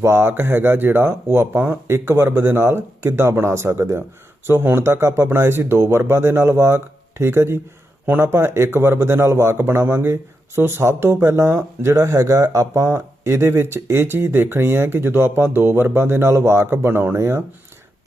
ਵਾਕ ਹੈਗਾ ਜਿਹੜਾ, ਉਹ ਆਪਾਂ ਇੱਕ ਵਰਬ ਦੇ ਨਾਲ ਕਿੱਦਾਂ ਬਣਾ ਸਕਦੇ ਹਾਂ। ਸੋ ਹੁਣ ਤੱਕ ਆਪਾਂ ਬਣਾਏ ਸੀ ਦੋ ਵਰਬਾਂ ਦੇ ਨਾਲ ਵਾਕ। ਠੀਕ ਹੈ ਜੀ? ਹੁਣ ਆਪਾਂ ਇੱਕ ਵਰਬ ਦੇ ਨਾਲ ਵਾਕ ਬਣਾਵਾਂਗੇ। ਸੋ ਸਭ ਤੋਂ ਪਹਿਲਾਂ ਜਿਹੜਾ ਹੈਗਾ, ਆਪਾਂ ਇਹਦੇ ਵਿੱਚ ਇਹ ਚੀਜ਼ ਦੇਖਣੀ ਹੈ ਕਿ ਜਦੋਂ ਆਪਾਂ ਦੋ ਵਰਬਾਂ ਦੇ ਨਾਲ ਵਾਕ ਬਣਾਉਣੇ ਆ,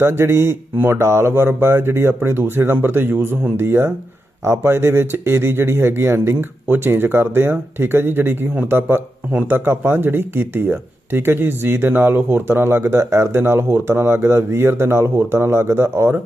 ਤਾਂ ਜਿਹੜੀ ਮੋਡਾਲ ਵਰਬ ਹੈ ਜਿਹੜੀ ਆਪਣੀ ਦੂਸਰੇ ਨੰਬਰ ਤੇ ਯੂਜ਼ ਹੁੰਦੀ ਆ, ਆਪਾਂ ਇਹਦੇ ਵਿੱਚ ਇਹਦੀ ਜਿਹੜੀ ਹੈਗੀ ਐਂਡਿੰਗ ਉਹ ਚੇਂਜ ਕਰਦੇ ਆ। ਠੀਕ ਹੈ ਜੀ? ਜਿਹੜੀ ਕਿ ਹੁਣ ਤੱਕ ਆਪਾਂ, ਹੁਣ ਤੱਕ ਆਪਾਂ ਜਿਹੜੀ ਕੀਤੀ ਆ। ਠੀਕ ਹੈ ਜੀ? ਜੀ ਦੇ ਨਾਲ ਹੋਰ ਤਰ੍ਹਾਂ ਲੱਗਦਾ ਐਰ ਦੇ ਨਾਲ ਹੋਰ ਤਰ੍ਹਾਂ ਲੱਗਦਾ ਵੀਅਰ ਦੇ ਨਾਲ ਹੋਰ ਤਰ੍ਹਾਂ ਲੱਗਦਾ ਔਰ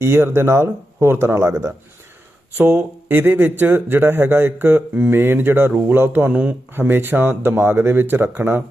ਈਅਰ ਦੇ ਨਾਲ ਹੋਰ ਤਰ੍ਹਾਂ ਲੱਗਦਾ। ਸੋ ਇਹਦੇ ਵਿੱਚ ਜਿਹੜਾ ਹੈਗਾ ਇੱਕ ਮੇਨ ਜਿਹੜਾ ਰੂਲ ਆ, ਉਹ ਤੁਹਾਨੂੰ ਹਮੇਸ਼ਾ ਦਿਮਾਗ ਦੇ ਵਿੱਚ ਰੱਖਣਾ।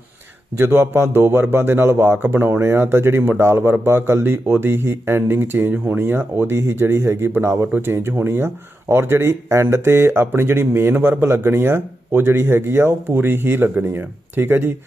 ਜਦੋਂ ਆਪਾਂ ਦੋ ਵਰਬਾਂ ਦੇ ਨਾਲ ਵਾਕ ਬਣਾਉਣੇ ਆ, ਤਾਂ ਜਿਹੜੀ ਮੋਡਾਲ ਵਰਬ ਆ, ਕੱਲੀ ਉਹਦੀ ਹੀ ਐਂਡਿੰਗ ਚੇਂਜ ਹੋਣੀ ਆ, ਉਹਦੀ ਹੀ ਜਿਹੜੀ ਹੈਗੀ ਬਣਾਵਟ, ਉਹ ਚੇਂਜ ਹੋਣੀ ਆ। ਔਰ ਜਿਹੜੀ ਐਂਡ ਤੇ ਆਪਣੀ ਜਿਹੜੀ ਮੇਨ ਵਰਬ ਲੱਗਣੀ ਆ, ਉਹ ਜਿਹੜੀ ਹੈਗੀ ਆ, ਉਹ ਪੂਰੀ ਹੀ ਲੱਗਣੀ ਆ। ਠੀਕ ਹੈ ਜੀ?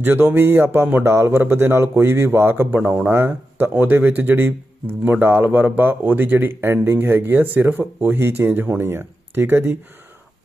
ਜਦੋਂ ਵੀ ਆਪਾਂ ਮੋਡਾਲ ਵਰਬ ਦੇ ਨਾਲ ਕੋਈ ਵੀ ਵਾਕ ਬਣਾਉਣਾ ਹੈ, ਤਾਂ ਉਹਦੇ ਵਿੱਚ ਜਿਹੜੀ ਮੋਡਾਲ ਵਰਬ ਆ, ਉਹਦੀ ਜਿਹੜੀ ਐਂਡਿੰਗ ਹੈਗੀ ਆ, ਸਿਰਫ ਉਹੀ ਚੇਂਜ ਹੋਣੀ ਆ। ਠੀਕ ਹੈ ਜੀ?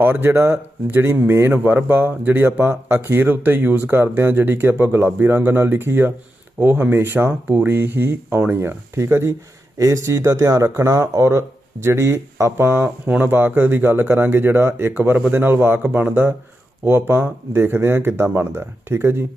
ਔਰ ਜਿਹੜਾ, ਜਿਹੜੀ ਮੇਨ ਵਰਬ ਆ, ਜਿਹੜੀ ਆਪਾਂ ਅਖੀਰ ਉੱਤੇ ਯੂਜ਼ ਕਰਦੇ ਆ ਜਿਹੜੀ ਕਿ ਆਪਾਂ ਗੁਲਾਬੀ ਰੰਗ ਨਾਲ ਲਿਖੀ ਆ, ਉਹ ਹਮੇਸ਼ਾ ਪੂਰੀ ਹੀ ਆਉਣੀ ਆ। ਠੀਕ ਆ ਜੀ? ਇਸ ਚੀਜ਼ ਦਾ ਧਿਆਨ ਰੱਖਣਾ ਔਰ ਜਿਹੜੀ ਆਪਾਂ ਹੁਣ ਵਾਕ ਦੀ ਗੱਲ ਕਰਾਂਗੇ, ਜਿਹੜਾ ਇੱਕ ਵਰਬ ਦੇ ਨਾਲ ਵਾਕ ਬਣਦਾ ਉਹ ਆਪਾਂ ਦੇਖਦੇ ਹਾਂ ਕਿੱਦਾਂ ਬਣਦਾ ਠੀਕ ਹੈ ਜੀ?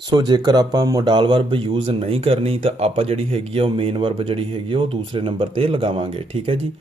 ਸੋ ਜੇਕਰ ਆਪਾਂ ਮੋਡਾਲ ਵਰਬ ਯੂਜ਼ ਨਹੀਂ ਕਰਨੀ ਤਾਂ ਆਪਾਂ ਜਿਹੜੀ ਹੈਗੀ ਆ, ਉਹ ਮੇਨ ਵਰਬ ਜਿਹੜੀ ਹੈਗੀ ਆ, ਉਹ ਦੂਸਰੇ ਨੰਬਰ ਤੇ ਲਗਾਵਾਂਗੇ। ਠੀਕ ਹੈ ਜੀ?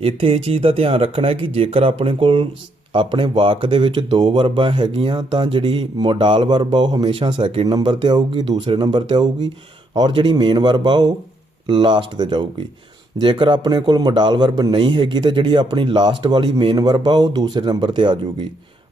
ਇੱਥੇ ਇਹ ਚੀਜ਼ ਦਾ ਧਿਆਨ ਰੱਖਣਾ ਹੈ ਕਿ ਜੇਕਰ ਆਪਣੇ ਕੋਲ ਆਪਣੇ ਵਾਕ ਦੇ ਵਿੱਚ ਦੋ ਵਰਬਾਂ ਹੈਗੀਆਂ, ਤਾਂ ਜਿਹੜੀ ਮੋਡਾਲ ਵਰਬ ਆ, ਉਹ ਹਮੇਸ਼ਾ ਸੈਕਿੰਡ ਨੰਬਰ ਤੇ ਆਊਗੀ, ਦੂਸਰੇ ਨੰਬਰ ਤੇ ਆਊਗੀ ਔਰ ਜਿਹੜੀ ਮੇਨ ਵਰਬ ਆ, ਉਹ ਲਾਸਟ ਤੇ ਜਾਊਗੀ। ਜੇਕਰ ਆਪਣੇ ਕੋਲ ਮੋਡਾਲ ਵਰਬ ਨਹੀਂ ਹੈਗੀ ਤਾਂ ਜਿਹੜੀ ਆਪਣੀ ਲਾਸਟ ਵਾਲੀ ਮੇਨ ਵਰਬ ਆ, ਉਹ ਦੂਸਰੇ ਨੰਬਰ ਤੇ ਆ ਜਾਊਗੀ।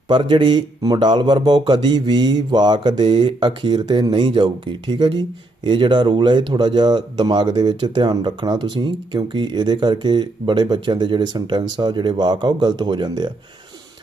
ਪਰ ਜਿਹੜੀ ਮੋਡਾਲ ਵਰਬ ਆ ਉਹ ਕਦੀ ਵੀ ਵਾਕ ਦੇ ਅਖੀਰ ਤੇ ਨਹੀਂ ਜਾਊਗੀ। ਠੀਕ ਹੈ ਜੀ? ਇਹ ਜਿਹੜਾ ਰੂਲ ਹੈ, ਇਹ ਥੋੜਾ ਜਿਹਾ ਦਿਮਾਗ ਦੇ ਵਿੱਚ ਧਿਆਨ ਰੱਖਣਾ ਤੁਸੀਂ, ਕਿਉਂਕਿ ਇਹਦੇ ਕਰਕੇ ਬੜੇ ਬੱਚਿਆਂ ਦੇ ਜਿਹੜੇ ਸੈਂਟੈਂਸ ਆ, ਜਿਹੜੇ ਵਾਕ ਆ, ਉਹ ਗਲਤ ਹੋ ਜਾਂਦੇ ਆ।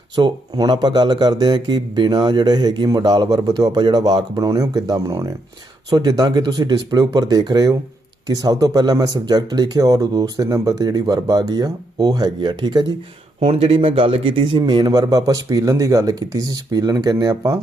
ਸੋ ਹੁਣ ਆਪਾਂ ਗੱਲ ਕਰਦੇ ਹਾਂ ਕਿ ਬਿਨਾ ਜਿਹੜੇ ਹੈਗੀ ਮੋਡਾਲ ਵਰਬ ਤੋਂ ਆਪਾਂ ਜਿਹੜਾ ਵਾਕ ਬਣਾਉਣੇ, ਉਹ ਕਿੱਦਾਂ ਬਣਾਉਣੇ। ਆ ਸੋ ਜਿੱਦਾਂ ਕਿ ਤੁਸੀਂ ਡਿਸਪਲੇ ਉੱਪਰ ਦੇਖ ਰਹੇ ਹੋ ਕਿ ਸਭ ਤੋਂ ਪਹਿਲਾਂ ਮੈਂ ਸਬਜੈਕਟ ਲਿਖਿਆ ਔਰ ਦੂਸਰੇ ਨੰਬਰ ਤੇ ਜਿਹੜੀ ਵਰਬ ਆ ਗਈ ਆ, ਉਹ ਹੈਗੀ ਆ। ਠੀਕ ਹੈ ਜੀ? ਹੁਣ ਜਿਹੜੀ ਮੈਂ ਗੱਲ ਕੀਤੀ ਸੀ ਮੇਨ ਵਰਬ ਆਪਾਂ ਸਪੀਲਨ ਦੀ ਗੱਲ ਕੀਤੀ ਸੀ, ਸਪੀਲਨ ਕਹਿੰਦੇ ਆਪਾਂ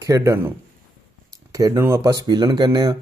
ਖੇਡਣ ਨੂੰ। ਖੇਡਣ ਨੂੰ ਆਪਾਂ ਸਪੀਲਨ ਕਹਿੰਦੇ ਆ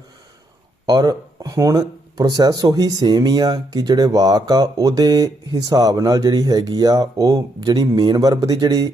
ਔਰ ਹੁਣ ਪ੍ਰੋਸੈਸ ਉਹੀ ਸੇਮ ਹੀ ਆ ਕਿ ਜਿਹੜੇ ਵਾਕ ਆ, ਉਹਦੇ ਹਿਸਾਬ ਨਾਲ ਜਿਹੜੀ ਹੈਗੀ ਆ, ਉਹ ਜਿਹੜੀ ਮੇਨ ਵਰਬ ਦੀ ਜਿਹੜੀ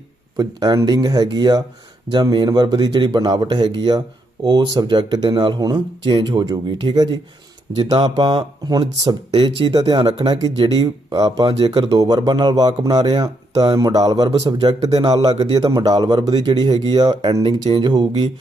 ਐਂਡਿੰਗ ਹੈਗੀ ਆ ਜਾਂ ਮੇਨ ਵਰਬ ਦੀ ਜਿਹੜੀ ਬਣਾਵਟ ਹੈਗੀ ਆ, ਉਹ ਸਬਜੈਕਟ ਦੇ ਨਾਲ ਹੁਣ ਚੇਂਜ ਹੋ ਜਾਊਗੀ, ਠੀਕ ਆ ਜੀ? ਜਿੱਦਾਂ ਆਪਾਂ ਹੁਣ ਸਬ ਇਹ ਚੀਜ਼ ਦਾ ਧਿਆਨ ਰੱਖਣਾ ਕਿ ਜਿਹੜੀ ਆਪਾਂ ਜੇਕਰ ਦੋ ਵਰਬਾਂ ਨਾਲ ਵਾਕ ਬਣਾ ਰਹੇ ਹਾਂ, ਤਾਂ ਮੋਡਾਲ ਵਰਬ ਸਬਜੈਕਟ ਦੇ ਨਾਲ ਲੱਗਦੀ ਹੈ, ਤਾਂ ਮੋਡਾਲ ਵਰਬ ਦੀ ਜਿਹੜੀ ਹੈਗੀ ਆ ਐਂਡਿੰਗ ਚੇਂਜ ਹੋਊਗੀ।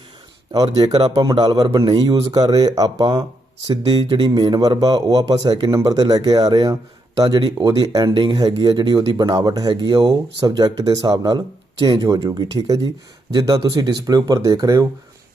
ਔਰ ਜੇਕਰ ਆਪਾਂ ਮੋਡਾਲ ਵਰਬ ਨਹੀਂ ਯੂਜ਼ ਕਰ ਰਹੇ, ਆਪਾਂ ਸਿੱਧੀ ਜਿਹੜੀ ਮੇਨ ਵਰਬ ਆ, ਉਹ ਆਪਾਂ ਸੈਕਿੰਡ ਨੰਬਰ ਤੇ ਲੈ ਕੇ ਆ ਰਹੇ ਹਾਂ, ਤਾਂ ਜਿਹੜੀ ਉਹਦੀ ਐਂਡਿੰਗ ਹੈਗੀ ਆ, ਜਿਹੜੀ ਉਹਦੀ ਬਣਾਵਟ ਹੈਗੀ ਆ, ਉਹ ਸਬਜੈਕਟ ਦੇ ਹਿਸਾਬ ਨਾਲ ਚੇਂਜ ਹੋ ਜਾਊਗੀ, ਠੀਕ ਹੈ ਜੀ? ਜਿੱਦਾਂ ਤੁਸੀਂ ਡਿਸਪਲੇ ਉੱਪਰ ਦੇਖ ਰਹੇ ਹੋ,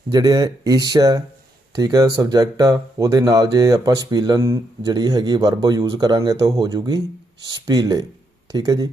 ਜਿਹੜੇ ਇਸ਼ ਹੈ ਠੀਕ ਹੈ ਸਬਜੈਕਟ ਆ, ਉਹਦੇ ਨਾਲ ਜੇ ਆਪਾਂ ਸਪੀਲਨ ਜਿਹੜੀ ਹੈਗੀ ਵਰਬ ਯੂਜ਼ ਕਰਾਂਗੇ ਤਾਂ ਉਹ ਹੋ ਜਾਊਗੀ ਸਪੀਲੇ, ਠੀਕ ਹੈ ਜੀ।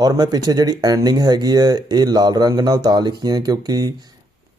ਔਰ ਮੈਂ ਪਿੱਛੇ ਜਿਹੜੀ ਐਂਡਿੰਗ ਹੈਗੀ ਹੈ, ਇਹ ਲਾਲ ਰੰਗ ਨਾਲ ਤਾਂ ਲਿਖੀਆਂ ਕਿਉਂਕਿ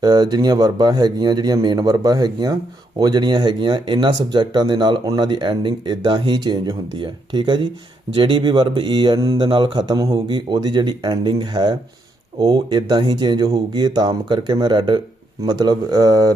ਜਿਹੜੀਆਂ ਵਰਬਾਂ ਹੈਗੀਆਂ, ਜਿਹੜੀਆਂ ਮੇਨ ਵਰਬਾਂ ਹੈਗੀਆਂ, ਉਹ ਜਿਹੜੀਆਂ ਹੈਗੀਆਂ, ਇਹਨਾਂ ਸਬਜੈਕਟਾਂ ਦੇ ਨਾਲ ਉਹਨਾਂ ਦੀ ਐਂਡਿੰਗ ਇਦਾਂ ਹੀ ਚੇਂਜ ਹੁੰਦੀ ਹੈ, ਠੀਕ ਹੈ ਜੀ। ਜਿਹੜੀ ਵੀ ਵਰਬ ਈਐਨ ਦੇ ਨਾਲ ਖਤਮ ਹੋਊਗੀ, ਉਹਦੀ ਜਿਹੜੀ ਐਂਡਿੰਗ ਹੈ, ਉਹ ਇਦਾਂ ਹੀ ਚੇਂਜ ਹੋਊਗੀ ਇਹ ਤਾਂ ਕਰਕੇ ਮੈਂ ਰੈੱਡ ਮਤਲਬ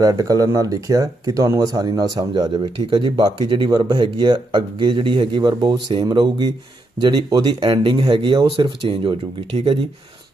ਰੈੱਡ ਕਲਰ ਨਾਲ ਲਿਖਿਆ ਕਿ ਤੁਹਾਨੂੰ ਆਸਾਨੀ ਨਾਲ ਸਮਝ ਆ ਜਾਵੇ। ਠੀਕ ਹੈ ਜੀ? ਬਾਕੀ ਜਿਹੜੀ ਵਰਬ ਹੈਗੀ ਹੈ, ਅੱਗੇ ਜਿਹੜੀ ਹੈਗੀ ਵਰਬ ਉਹ ਸੇਮ ਰਹੂਗੀ। ਜਿਹੜੀ ਉਹਦੀ ਐਂਡਿੰਗ ਹੈਗੀ ਆ, ਉਹ ਸਿਰਫ ਚੇਂਜ ਹੋ ਜਾਊਗੀ। ਠੀਕ ਹੈ ਜੀ?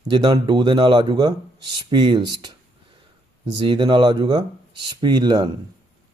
ਜਿੱਦਾਂ ਡੂ ਦੇ ਨਾਲ ਆ ਜਾਊਗਾ ਸਪੀਲਸਟ ਜ਼ੀ ਦੇ ਨਾਲ ਆ ਜਾਊਗਾ ਸਪੀਲਨ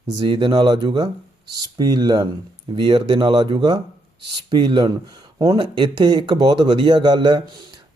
ਜ਼ੀ ਦੇ ਨਾਲ ਆ ਜਾਊਗਾ ਸਪੀਲਨ ਵੀਅਰ ਦੇ ਨਾਲ ਆ ਜਾਊਗਾ ਸਪੀਲਨ ਹੁਣ ਇੱਥੇ ਇੱਕ ਬਹੁਤ ਵਧੀਆ ਗੱਲ ਹੈ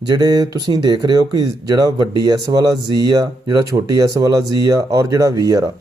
ਜਿਹੜੇ ਤੁਸੀਂ ਦੇਖ ਰਹੇ ਹੋ ਕਿ ਜਿਹੜਾ ਵੱਡੀ ਐਸ ਵਾਲਾ ਜ਼ੀ ਆ, ਜਿਹੜਾ ਛੋਟੀ ਐਸ ਵਾਲਾ ਜ਼ੀ ਆ ਔਰ ਜਿਹੜਾ ਵੀਅਰ ਆ,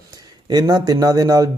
ਇਹਨਾਂ ਤਿੰਨਾਂ ਦੇ ਨਾਲ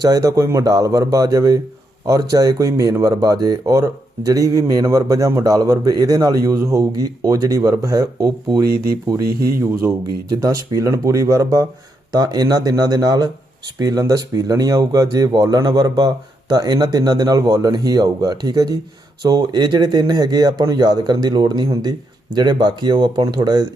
ਚਾਹੇ ਤਾਂ ਕੋਈ ਮੋਡਾਲ ਵਰਬ ਆ ਜਾਵੇ ਔਰ ਚਾਹੇ ਕੋਈ ਮੇਨ ਵਰਬ ਆ ਜਾਏ ਔਰ ਜਿਹੜੀ ਵੀ ਮੇਨ ਵਰਬ ਜਾਂ ਮੋਡਾਲ ਵਰਬ ਇਹਦੇ ਨਾਲ ਯੂਜ਼ ਹੋਊਗੀ, ਉਹ ਜਿਹੜੀ ਵਰਬ ਹੈ, ਉਹ ਪੂਰੀ ਦੀ ਪੂਰੀ ਹੀ ਯੂਜ਼ ਹੋਊਗੀ। ਜਿੱਦਾਂ ਸਪੀਲਨ ਪੂਰੀ ਵਰਬ ਆ, ਤਾਂ ਇਹਨਾਂ ਤਿੰਨਾਂ ਦੇ ਨਾਲ ਸਪੀਲਨ ਦਾ ਸਪੀਲਨ ਹੀ ਆਊਗਾ। ਜੇ ਵੋਲਨ ਵਰਬ ਆ, ਤਾਂ ਇਹਨਾਂ ਤਿੰਨਾਂ ਦੇ ਨਾਲ ਵੋਲਨ ਹੀ ਆਊਗਾ। ਠੀਕ ਹੈ ਜੀ? ਸੋ ਇਹ ਜਿਹੜੇ ਤਿੰਨ ਹੈਗੇ ਆਪਾਂ ਨੂੰ ਯਾਦ ਕਰਨ ਦੀ ਲੋੜ ਨਹੀਂ ਹੁੰਦੀ। ਜਿਹੜੇ ਬਾਕੀ ਆ, ਉਹ ਆਪਾਂ ਨੂੰ ਥੋੜਾ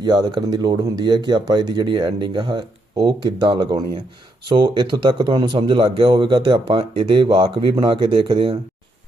ਯਾਦ ਕਰਨ ਦੀ ਲੋੜ ਹੁੰਦੀ ਹੈ ਕਿ ਆਪਾਂ ਇਹਦੀ ਜਿਹੜੀ ਐਂਡਿੰਗ ਆ, ਉਹ ਕਿੱਦਾਂ ਲਗਾਉਣੀ ਹੈ। ਸੋ ਇੱਥੋਂ ਤੱਕ ਤੁਹਾਨੂੰ ਸਮਝ ਲੱਗ ਗਿਆ ਹੋਵੇਗਾ ਤੇ ਆਪਾਂ ਇਹਦੇ ਵਾਕ ਵੀ ਬਣਾ ਕੇ ਦੇਖਦੇ ਹਾਂ।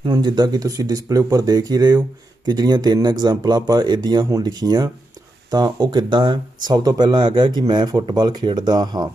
ਹੁਣ ਜਿੱਦਾਂ ਕਿ ਤੁਸੀਂ ਡਿਸਪਲੇ ਉੱਪਰ ਦੇਖ ਹੀ ਰਹੇ ਹੋ ਕਿ ਜਿਹੜੀਆਂ ਤਿੰਨ ਐਗਜ਼ਾਮਪਲਾਂ ਆਪਾਂ ਇਹਦੀਆਂ ਹੁਣ ਲਿਖੀਆਂ, ਤਾਂ ਉਹ ਕਿੱਦਾਂ ਹੈ? ਸਭ ਤੋਂ ਪਹਿਲਾਂ ਹੈਗਾ ਕਿ ਮੈਂ ਫੁੱਟਬਾਲ ਖੇਡਦਾ ਹਾਂ।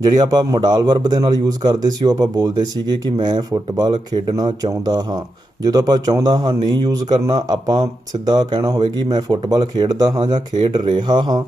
ਜਿਹੜੀ ਆਪਾਂ ਮੋਡਾਲ ਵਰਬ ਦੇ ਨਾਲ ਯੂਜ਼ ਕਰਦੇ ਸੀ, ਉਹ ਆਪਾਂ ਬੋਲਦੇ ਸੀਗੇ ਕਿ ਮੈਂ ਫੁੱਟਬਾਲ ਖੇਡਣਾ ਚਾਹੁੰਦਾ ਹਾਂ। ਜਦੋਂ ਆਪਾਂ ਚਾਹੁੰਦਾ ਹਾਂ ਨਹੀਂ ਯੂਜ਼ ਕਰਨਾ, ਆਪਾਂ ਸਿੱਧਾ ਕਹਿਣਾ ਹੋਵੇਗੀ ਮੈਂ ਫੁੱਟਬਾਲ ਖੇਡਦਾ ਹਾਂ ਜਾਂ ਖੇਡ ਰਿਹਾ ਹਾਂ,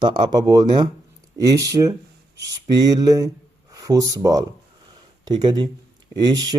ਤਾਂ ਆਪਾਂ ਬੋਲਦੇ ਹਾਂ ਇਸ਼ ਸਪੀਲ ਫੁੱਟਬਾਲ। ਠੀਕ ਹੈ ਜੀ? ਇਸ਼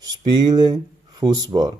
ਸਪੀਲ ਫੁੱਟਬਾਲ।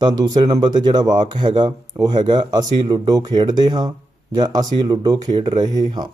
ਤਾਂ ਦੂਸਰੇ ਨੰਬਰ ਤੇ ਜਿਹੜਾ ਵਾਕ ਹੈਗਾ, ਉਹ ਹੈਗਾ ਅਸੀਂ ਲੁੱਡੋ ਖੇਡਦੇ ਹਾਂ ਜਾਂ ਅਸੀਂ ਲੁੱਡੋ ਖੇਡ ਰਹੇ ਹਾਂ।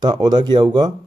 ਤਾਂ ਉਹਦਾ ਕੀ ਆਊਗਾ?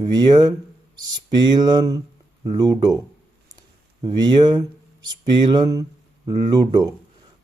ਵੀਅਰ ਸਪੀਲਨ ਲੂਡੋ। ਵੀਅਰ ਸਪੀਲਨ ਲੂਡੋ।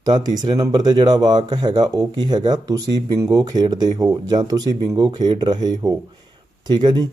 ਤਾਂ ਤੀਸਰੇ ਨੰਬਰ ਤੇ ਜਿਹੜਾ ਵਾਕ ਹੈਗਾ, ਉਹ ਕੀ ਹੈਗਾ? ਤੁਸੀਂ ਬਿੰਗੋ ਖੇਡਦੇ ਹੋ ਜਾਂ ਤੁਸੀਂ ਬਿੰਗੋ ਖੇਡ ਰਹੇ ਹੋ। ਠੀਕ ਹੈ ਜੀ?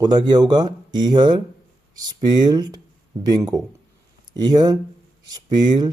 ਉਹਦਾ ਕੀ ਆਊਗਾ? ਈਹਰ ਸਪੀਲਡ ਬਿੰਗੋ। ਈਹਰ ਸਪੀਲਡ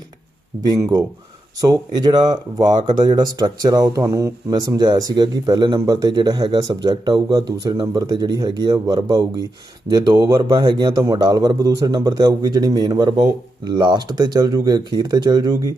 ਬਿੰਗੋ। ਸੋ ਇਹ ਜਿਹੜਾ ਵਾਕ ਦਾ ਜਿਹੜਾ ਸਟਰਕਚਰ ਆ, ਉਹ ਤੁਹਾਨੂੰ ਮੈਂ ਸਮਝਾਇਆ ਸੀਗਾ ਕਿ ਪਹਿਲੇ ਨੰਬਰ ਤੇ ਜਿਹੜਾ ਹੈਗਾ ਸਬਜੈਕਟ ਆਊਗਾ, ਦੂਸਰੇ ਨੰਬਰ ਤੇ ਜਿਹੜੀ ਹੈਗੀ ਆ ਵਰਬ ਆਊਗੀ। ਜੇ ਦੋ ਵਰਬਾਂ ਹੈਗੀਆਂ, ਤਾਂ ਮੋਡਾਲ ਵਰਬ ਦੂਸਰੇ ਨੰਬਰ ਤੇ ਆਊਗੀ, ਜਿਹੜੀ ਮੇਨ ਵਰਬ ਆ, ਉਹ ਲਾਸਟ ਤੇ ਚੱਲ ਜੂਗੀ, ਅਖੀਰ ਤੇ ਚੱਲ ਜੂਗੀ।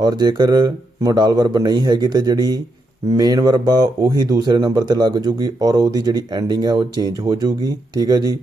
ਔਰ ਜੇਕਰ ਮੋਡਾਲ ਵਰਬ ਨਹੀਂ ਹੈਗੀ, ਤੇ ਜਿਹੜੀ ਮੇਨ ਵਰਬ ਆ, ਉਹੀ ਦੂਸਰੇ ਨੰਬਰ ਤੇ ਲੱਗ ਜੂਗੀ, ਔਰ ਉਹਦੀ ਜਿਹੜੀ ਐਂਡਿੰਗ ਆ, ਉਹ ਚੇਂਜ ਹੋ ਜੂਗੀ। ਠੀਕ ਹੈ ਜੀ?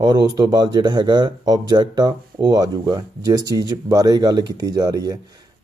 ਔਰ ਉਸ ਤੋਂ ਬਾਅਦ ਜਿਹੜਾ ਹੈਗਾ ਆਬਜੈਕਟ ਆ, ਉਹ ਆ ਜਾਊਗਾ ਜਿਸ ਚੀਜ਼ ਬਾਰੇ ਗੱਲ ਕੀਤੀ ਜਾ ਰਹੀ ਹੈ।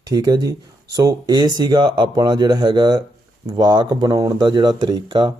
ਠੀਕ ਹੈ ਜੀ। ਸੋ ਇਹ ਸੀਗਾ ਆਪਣਾ ਜਿਹੜਾ ਹੈਗਾ ਵਾਕ ਬਣਾਉਣ ਦਾ ਜਿਹੜਾ ਤਰੀਕਾ।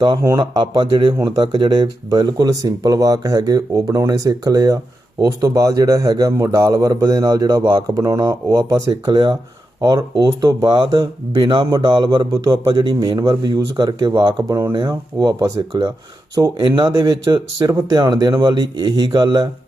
ਤਾਂ ਹੁਣ ਆਪਾਂ ਜਿਹੜੇ ਹੁਣ ਤੱਕ ਜਿਹੜੇ ਬਿਲਕੁਲ ਸਿੰਪਲ ਵਾਕ ਹੈਗੇ, ਉਹ ਬਣਾਉਣੇ ਸਿੱਖ ਲਏ ਆ। ਉਸ ਤੋਂ ਬਾਅਦ ਜਿਹੜਾ ਹੈਗਾ ਮੋਡਾਲ ਵਰਬ ਦੇ ਨਾਲ ਜਿਹੜਾ ਵਾਕ ਬਣਾਉਣਾ, ਉਹ ਆਪਾਂ ਸਿੱਖ ਲਿਆ। ਔਰ ਉਸ ਤੋਂ ਬਾਅਦ ਬਿਨਾ ਮੋਡਾਲ ਵਰਬ ਤੋਂ ਆਪਾਂ ਜਿਹੜੀ ਮੇਨ ਵਰਬ ਯੂਜ਼ ਕਰਕੇ ਵਾਕ ਬਣਾਉਨੇ ਆ, ਉਹ ਆਪਾਂ ਸਿੱਖ ਲਿਆ। ਸੋ ਇਹਨਾਂ ਦੇ ਵਿੱਚ ਸਿਰਫ ਧਿਆਨ ਦੇਣ ਵਾਲੀ ਇਹੀ ਗੱਲ ਹੈ।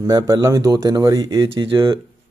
ਮੈਂ ਪਹਿਲਾਂ ਵੀ ਦੋ ਤਿੰਨ ਵਾਰੀ ਇਹ ਚੀਜ਼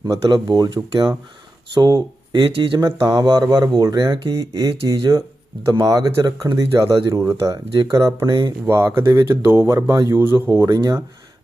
ਮਤਲਬ ਬੋਲ ਚੁੱਕਿਆ। ਸੋ ਇਹ ਚੀਜ਼ ਮੈਂ ਤਾਂ ਵਾਰ-ਵਾਰ ਬੋਲ ਰਿਹਾ ਕਿ ਇਹ ਚੀਜ਼ ਦਿਮਾਗ 'ਚ ਰੱਖਣ ਦੀ ਜ਼ਿਆਦਾ ਜ਼ਰੂਰਤ ਹੈ ਜੇਕਰ ਆਪਣੇ ਵਾਕ ਦੇ ਵਿੱਚ ਦੋ ਵਰਬਾਂ ਯੂਜ਼ ਹੋ ਰਹੀਆਂ,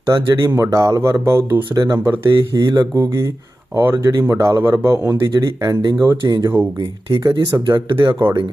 ਤਾਂ ਜਿਹੜੀ ਮੋਡਾਲ ਵਰਬ ਆ ਉਹ ਦੂਸਰੇ ਨੰਬਰ ਤੇ ਹੀ ਲੱਗੂਗੀ ਔਰ ਜਿਹੜੀ ਮੋਡਾਲ ਵਰਬ ਆ ਉਹਦੀ ਜਿਹੜੀ ਐਂਡਿੰਗ ਆ ਉਹ ਚੇਂਜ ਹੋਊਗੀ। ਠੀਕ ਹੈ ਜੀ ਸਬਜੈਕਟ ਦੇ ਅਕੋਰਡਿੰਗ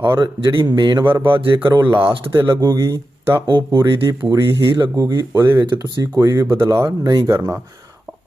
ਔਰ ਜਿਹੜੀ ਮੇਨ ਵਰਬ ਆ ਜੇਕਰ ਉਹ ਲਾਸਟ ਤੇ ਲੱਗੂਗੀ, ਤਾਂ ਉਹ ਪੂਰੀ ਦੀ ਪੂਰੀ ਹੀ ਲੱਗੂਗੀ। ਉਹਦੇ ਵਿੱਚ ਤੁਸੀਂ ਕੋਈ ਵੀ ਬਦਲਾਅ ਨਹੀਂ ਕਰਨਾ।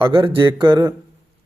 ਅਗਰ ਜੇਕਰ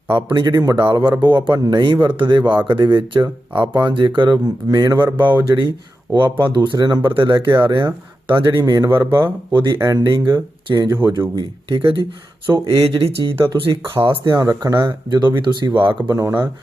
ਆਪਣੀ ਜਿਹੜੀ ਮੋਡਾਲ ਵਰਬ ਉਹ ਆਪਾਂ ਨਹੀਂ ਵਰਤਦੇ ਵਾਕ ਦੇ ਵਿੱਚ, ਆਪਾਂ ਜੇਕਰ ਮੇਨ ਵਰਬ ਆ ਉਹ ਜਿਹੜੀ, ਉਹ ਆਪਾਂ ਦੂਸਰੇ ਨੰਬਰ ਤੇ ਲੈ ਕੇ ਆ ਰਹੇ ਹਾਂ, ਤਾਂ ਜਿਹੜੀ ਮੇਨ ਵਰਬ ਆ, ਉਹਦੀ ਐਂਡਿੰਗ ਚੇਂਜ ਹੋ ਜਾਊਗੀ। ਠੀਕ ਹੈ ਜੀ? ਸੋ ਇਹ ਜਿਹੜੀ ਚੀਜ਼ ਦਾ ਤੁਸੀਂ ਖਾਸ ਧਿਆਨ ਰੱਖਣਾ ਜਦੋਂ ਵੀ ਤੁਸੀਂ ਵਾਕ ਬਣਾਉਣਾ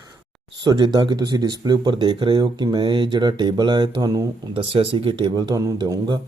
ਸੋ ਜਿੱਦਾਂ ਕਿ ਤੁਸੀਂ ਡਿਸਪਲੇ ਉੱਪਰ ਦੇਖ ਰਹੇ ਹੋ ਕਿ ਮੈਂ ਇਹ ਜਿਹੜਾ ਟੇਬਲ ਹੈ ਤੁਹਾਨੂੰ ਦੱਸਿਆ ਸੀ ਕਿ ਟੇਬਲ ਤੁਹਾਨੂੰ ਦੇਵਾਂਗਾ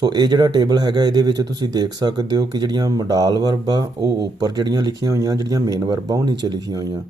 ਸੋ ਇਹ ਜਿਹੜਾ ਟੇਬਲ ਹੈਗਾ, ਇਹਦੇ ਵਿੱਚ ਤੁਸੀਂ ਦੇਖ ਸਕਦੇ ਹੋ ਕਿ ਜਿਹੜੀਆਂ ਮਡਾਲ ਵਰਬਾਂ, ਉਹ ਉੱਪਰ ਜਿਹੜੀਆਂ ਲਿਖੀਆਂ ਹੋਈਆਂ, ਜਿਹੜੀਆਂ ਮੇਨ ਵਰਬਾਂ, ਉਹ ਨੀਚੇ ਲਿਖੀਆਂ ਹੋਈਆਂ।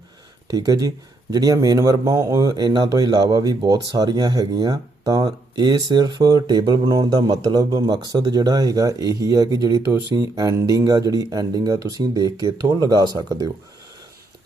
ਠੀਕ ਹੈ ਜੀ? ਜਿਹੜੀਆਂ ਮੇਨ ਵਰਬਾਂ, ਉਹ ਇਹਨਾਂ ਤੋਂ ਇਲਾਵਾ ਵੀ ਬਹੁਤ ਸਾਰੀਆਂ ਹੈਗੀਆਂ। ਤਾਂ ਇਹ ਸਿਰਫ ਟੇਬਲ ਬਣਾਉਣ ਦਾ ਮਤਲਬ, ਮਕਸਦ ਜਿਹੜਾ ਹੈਗਾ, ਇਹੀ ਹੈ ਕਿ ਜਿਹੜੀ ਤੁਸੀਂ ਐਂਡਿੰਗ ਆ, ਜਿਹੜੀ ਐਂਡਿੰਗ ਆ ਤੁਸੀਂ ਦੇਖ ਕੇ ਇੱਥੋਂ ਲਗਾ ਸਕਦੇ ਹੋ।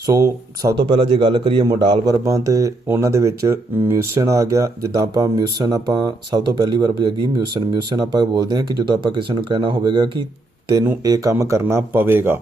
ਸੋ ਸਭ ਤੋਂ ਪਹਿਲਾਂ ਜੇ ਗੱਲ ਕਰੀਏ ਮੋਡਾਲ ਵਰਬਾਂ ਤੇ, ਉਹਨਾਂ ਦੇ ਵਿੱਚ ਮਿਊਸ਼ਨ ਆ ਗਿਆ। ਜਿੱਦਾਂ ਆਪਾਂ ਮਿਊਸ਼ਨ, ਆਪਾਂ ਸਭ ਤੋਂ ਪਹਿਲੀ ਵਰਬ ਹੈਗੀ ਮਿਊਸ਼ਨ। ਮਿਊਸ਼ਨ ਆਪਾਂ ਬੋਲਦੇ ਹਾਂ ਕਿ ਜਦੋਂ ਆਪਾਂ ਕਿਸੇ ਨੂੰ ਕਹਿਣਾ ਹੋਵੇਗਾ ਕਿ ਤੈਨੂੰ ਇਹ ਕੰਮ ਕਰਨਾ ਪਵੇਗਾ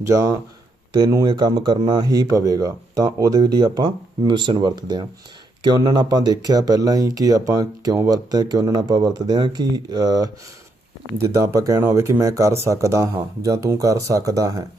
ਜਾਂ ਤੈਨੂੰ ਇਹ ਕੰਮ ਕਰਨਾ ਹੀ ਪਵੇਗਾ, ਤਾਂ ਉਹਦੇ ਲਈ ਆਪਾਂ ਮਿਊਸ਼ਨ ਵਰਤਦੇ ਹਾਂ। ਕਿਉਂ ਆਪਾਂ ਦੇਖਿਆ ਪਹਿਲਾਂ ਹੀ ਕਿ ਆਪਾਂ ਕਿਉਂ ਵਰਤਦੇ ਕਿਉਂ ਆਪਾਂ ਵਰਤਦੇ ਹਾਂ ਕਿ ਜਿੱਦਾਂ ਆਪਾਂ ਕਹਿਣਾ ਹੋਵੇ ਕਿ ਮੈਂ ਕਰ ਸਕਦਾ ਹਾਂ ਜਾਂ ਤੂੰ ਕਰ ਸਕਦਾ ਹੈ।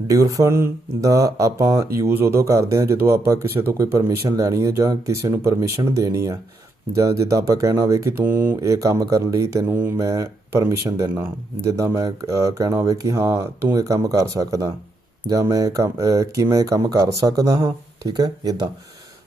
ਡਿਊਰਫਨ ਦਾ ਆਪਾਂ ਯੂਜ਼ ਉਦੋਂ ਕਰਦੇ ਹਾਂ ਜਦੋਂ ਆਪਾਂ ਕਿਸੇ ਤੋਂ ਕੋਈ ਪਰਮਿਸ਼ਨ ਲੈਣੀ ਹੈ ਜਾਂ ਕਿਸੇ ਨੂੰ ਪਰਮਿਸ਼ਨ ਦੇਣੀ ਆ। ਜਾਂ ਜਿੱਦਾਂ ਆਪਾਂ ਕਹਿਣਾ ਹੋਵੇ ਕਿ ਤੂੰ ਇਹ ਕੰਮ ਕਰਨ ਲਈ ਤੈਨੂੰ ਮੈਂ ਪਰਮਿਸ਼ਨ ਦਿੰਦਾ ਜਿੱਦਾਂ ਮੈਂ ਕਹਿਣਾ ਹੋਵੇ ਕਿ ਹਾਂ ਤੂੰ ਇਹ ਕੰਮ ਕਰ ਸਕਦਾ। ਜਾਂ ਮੈਂ ਇਹ ਕੰਮ ਅਹ, ਕੀ ਮੈਂ ਇਹ ਕੰਮ ਕਰ ਸਕਦਾ ਹਾਂ ਠੀਕ ਹੈ? ਇਦਾਂ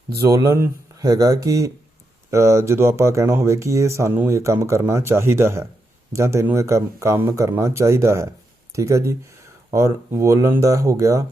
ਜ਼ੋਲਨ ਹੈਗਾ ਕਿ ਜਦੋਂ ਆਪਾਂ ਕਹਿਣਾ ਹੋਵੇ ਕਿ ਇਹ ਸਾਨੂੰ ਇਹ ਕੰਮ ਕਰਨਾ ਚਾਹੀਦਾ ਹੈ ਜਾਂ ਤੈਨੂੰ ਇਹ ਕੰਮ ਕੰਮ ਕਰਨਾ ਚਾਹੀਦਾ ਹੈ ਠੀਕ ਹੈ ਜੀ? ਔਰ ਬੋਲਣ ਦਾ ਹੋ ਗਿਆ,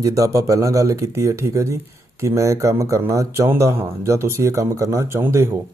ਜਿੱਦਾਂ ਆਪਾਂ ਪਹਿਲਾਂ ਗੱਲ ਕੀਤੀ ਹੈ, ਠੀਕ ਹੈ ਜੀ, ਕਿ ਮੈਂ ਇਹ ਕੰਮ ਕਰਨਾ ਚਾਹੁੰਦਾ ਹਾਂ, ਜਾਂ ਤੁਸੀਂ ਇਹ ਕੰਮ ਕਰਨਾ ਚਾਹੁੰਦੇ ਹੋ।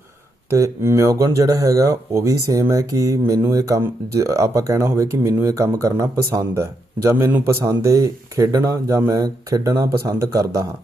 ਤੇ ਮਿਓਗਨ ਜਿਹੜਾ ਹੈਗਾ, ਉਹ ਵੀ ਸੇਮ ਹੈ ਕਿ ਮੈਨੂੰ ਇਹ ਕੰਮ, ਜ- ਆਪਾਂ ਕਹਿਣਾ ਹੋਵੇ ਕਿ ਮੈਨੂੰ ਇਹ ਕੰਮ ਕਰਨਾ ਪਸੰਦ ਹੈ, ਜਾਂ ਮੈਨੂੰ ਪਸੰਦ ਹੈ ਖੇਡਣਾ, ਜਾਂ ਮੈਂ ਖੇਡਣਾ ਪਸੰਦ ਕਰਦਾ ਹਾਂ,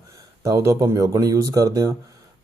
ਤਾਂ ਉਦੋਂ ਆਪਾਂ ਮਿਓਗਨ ਯੂਜ਼ ਕਰਦੇ ਹਾਂ।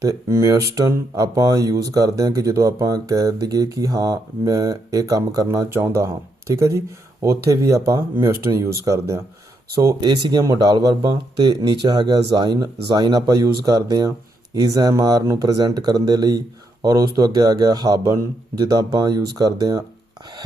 ਤੇ ਮਿਓਸਟਨ ਆਪਾਂ ਯੂਜ਼ ਕਰਦੇ ਹਾਂ ਕਿ ਜਦੋਂ ਆਪਾਂ ਕਹਿ ਦਈਏ ਕਿ ਹਾਂ, ਮੈਂ ਇਹ ਕੰਮ ਕਰਨਾ ਚਾਹੁੰਦਾ ਹਾਂ, ਠੀਕ ਹੈ ਜੀ। ਉੱਥੇ ਵੀ ਆਪਾਂ ਮਿਓਸਟਨ ਯੂਜ਼ ਕਰਦੇ ਹਾਂ। ਸੋ ਇਹ ਸੀਗੀਆਂ ਮੋਡਾਲ ਵਰਬਾਂ ਤੇ ਨੀਚੇ ਹੈਗਾ ਜ਼ਾਈਨ ਜ਼ਾਈਨ ਆਪਾਂ ਯੂਜ਼ ਕਰਦੇ ਹਾਂ ਇਜ਼ ਐਮ ਆਰ ਨੂੰ ਪ੍ਰੈਜ਼ੈਂਟ ਕਰਨ ਦੇ ਲਈ ਔਰ ਉਸ ਤੋਂ ਅੱਗੇ ਆ ਗਿਆ ਹਾਬਨ, ਜਿੱਦਾਂ ਆਪਾਂ ਯੂਜ਼ ਕਰਦੇ ਹਾਂ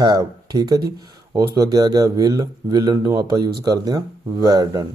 ਹੈਵ ਠੀਕ ਹੈ ਜੀ? ਉਸ ਤੋਂ ਅੱਗੇ ਆ ਗਿਆ ਵਿਲ ਵਿਲ ਨੂੰ ਆਪਾਂ ਯੂਜ਼ ਕਰਦੇ ਹਾਂ ਵੈਡਨ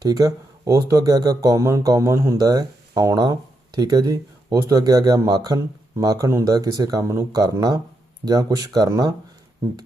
ਠੀਕ ਹੈ? ਉਸ ਤੋਂ ਅੱਗੇ ਆ ਗਿਆ ਕਾਮਨ ਕਾਮਨ ਹੁੰਦਾ ਹੈ ਆਉਣਾ, ਠੀਕ ਹੈ ਜੀ? ਉਸ ਤੋਂ ਅੱਗੇ ਆ ਗਿਆ ਮਾਖਣ। ਮਾਖਣ ਹੁੰਦਾ ਕਿਸੇ ਕੰਮ ਨੂੰ ਕਰਨਾ ਜਾਂ ਕੁਝ ਕਰਨਾ।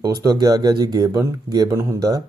ਉਸ ਤੋਂ ਅੱਗੇ ਆ ਗਿਆ ਜੀ ਗੇਬਨ। ਗੇਬਨ ਹੁੰਦਾ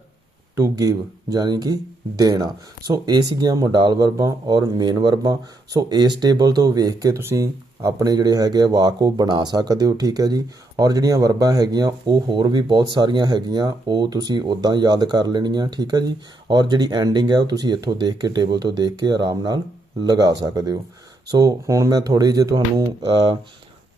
ਟੂ ਗਿਵ ਯਾਨੀ ਕਿ ਦੇਣਾ। ਸੋ ਇਹ ਸੀਗੀਆਂ ਮੋਡਾਲ ਵਰਬਾਂ ਔਰ ਮੇਨ ਵਰਬਾਂ ਸੋ ਇਸ ਟੇਬਲ ਤੋਂ ਵੇਖ ਕੇ ਤੁਸੀਂ ਆਪਣੇ ਜਿਹੜੇ ਹੈਗੇ ਆ ਵਾਕ ਉਹ ਬਣਾ ਸਕਦੇ ਹੋ, ਠੀਕ ਹੈ ਜੀ? ਔਰ ਜਿਹੜੀਆਂ ਵਰਬਾਂ ਹੈਗੀਆਂ, ਉਹ ਹੋਰ ਵੀ ਬਹੁਤ ਸਾਰੀਆਂ ਹੈਗੀਆਂ, ਉਹ ਤੁਸੀਂ ਉਦਾਂ ਯਾਦ ਕਰ ਲੈਣੀਆਂ, ਠੀਕ ਹੈ ਜੀ? ਔਰ ਜਿਹੜੀ ਐਂਡਿੰਗ ਹੈ, ਉਹ ਤੁਸੀਂ ਇੱਥੋਂ ਦੇਖ ਕੇ ਟੇਬਲ ਤੋਂ ਦੇਖ ਕੇ ਆਰਾਮ ਨਾਲ ਲਗਾ ਸਕਦੇ ਹੋ। ਸੋ ਹੁਣ ਮੈਂ ਥੋੜੀ ਜਿਹੀ ਤੁਹਾਨੂੰ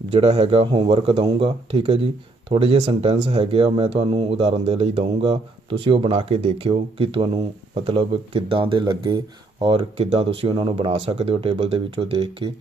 ਜਿਹੜਾ ਹੈਗਾ ਹੋਮਵਰਕ ਦਊਂਗਾ, ਠੀਕ ਹੈ ਜੀ? ਥੋੜੇ ਜਿਹੇ ਸੈਂਟੈਂਸ ਹੈਗੇ ਆ, ਮੈਂ ਤੁਹਾਨੂੰ ਉਦਾਹਰਨ ਦੇ ਲਈ ਦਊਂਗਾ। ਤੁਸੀਂ ਉਹ ਬਣਾ ਕੇ ਦੇਖਿਓ ਕਿ ਤੁਹਾਨੂੰ ਮਤਲਬ ਕਿੱਦਾਂ ਦੇ ਲੱਗੇ ਔਰ ਕਿੱਦਾਂ ਤੁਸੀਂ ਉਹਨਾਂ ਨੂੰ ਬਣਾ ਸਕਦੇ ਹੋ ਟੇਬਲ ਦੇ ਵਿੱਚੋਂ ਦੇਖ ਕੇ।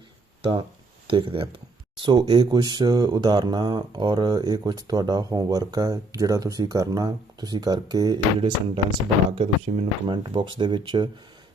ਤਾਂ ਦੇਖਦੇ ਹਾਂ ਆਪਾਂ। ਸੋ ਇਹ ਕੁਝ ਉਦਾਹਰਨਾਂ ਔਰ ਇਹ ਕੁਝ ਤੁਹਾਡਾ ਹੋਮਵਰਕ ਹੈ ਜਿਹੜਾ ਤੁਸੀਂ ਕਰਨਾ, ਤੁਸੀਂ ਕਰਕੇ ਇਹ ਜਿਹੜੇ ਸੈਂਟੈਂਸ ਬਣਾ ਕੇ ਤੁਸੀਂ ਮੈਨੂੰ ਕਮੈਂਟ ਬਾਕਸ ਦੇ ਵਿੱਚ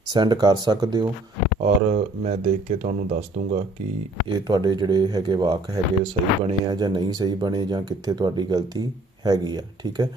ਸੈਂਡ ਕਰ ਸਕਦੇ ਹੋ। ਔਰ ਮੈਂ ਦੇਖ ਕੇ ਤੁਹਾਨੂੰ ਦੱਸ ਦੂੰਗਾ ਕਿ ਇਹ ਤੁਹਾਡੇ ਜਿਹੜੇ ਹੈਗੇ ਵਾਕ ਹੈਗੇ ਸਹੀ ਬਣੇ ਆ ਜਾਂ ਨਹੀਂ ਸਹੀ ਬਣੇ ਜਾਂ ਕਿੱਥੇ ਤੁਹਾਡੀ ਗਲਤੀ ਹੈਗੀ ਆ, ਠੀਕ ਹੈ?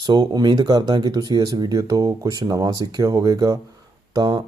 ਸੋ ਉਮੀਦ ਕਰਦਾ ਕਿ ਤੁਸੀਂ ਇਸ ਵੀਡੀਓ ਤੋਂ ਕੁਝ ਨਵਾਂ ਸਿੱਖਿਆ ਹੋਵੇਗਾ। ਤਾਂ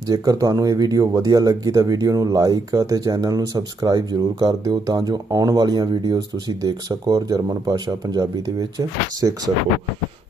ਜੇਕਰ ਤੁਹਾਨੂੰ ਇਹ ਵੀਡੀਓ ਵਧੀਆ ਲੱਗੀ ਤਾਂ ਵੀਡੀਓ ਨੂੰ ਲਾਈਕ ਅਤੇ ਚੈਨਲ ਨੂੰ ਸਬਸਕ੍ਰਾਈਬ ਜ਼ਰੂਰ ਕਰ ਦਿਓ ਤਾਂ ਜੋ ਆਉਣ ਵਾਲੀਆਂ ਵੀਡੀਓਜ਼ ਤੁਸੀਂ ਦੇਖ ਸਕੋ ਔਰ ਜਰਮਨ ਭਾਸ਼ਾ ਪੰਜਾਬੀ ਦੇ ਵਿੱਚ ਸਿੱਖ ਸਕੋ।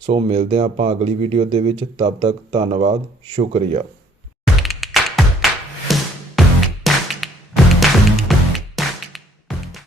ਸੋ ਮਿਲਦੇ ਹਾਂ ਆਪਾਂ ਅਗਲੀ ਵੀਡੀਓ ਦੇ ਵਿੱਚ। ਤਦ ਤੱਕ ਧੰਨਵਾਦ, ਸ਼ੁਕਰੀਆ।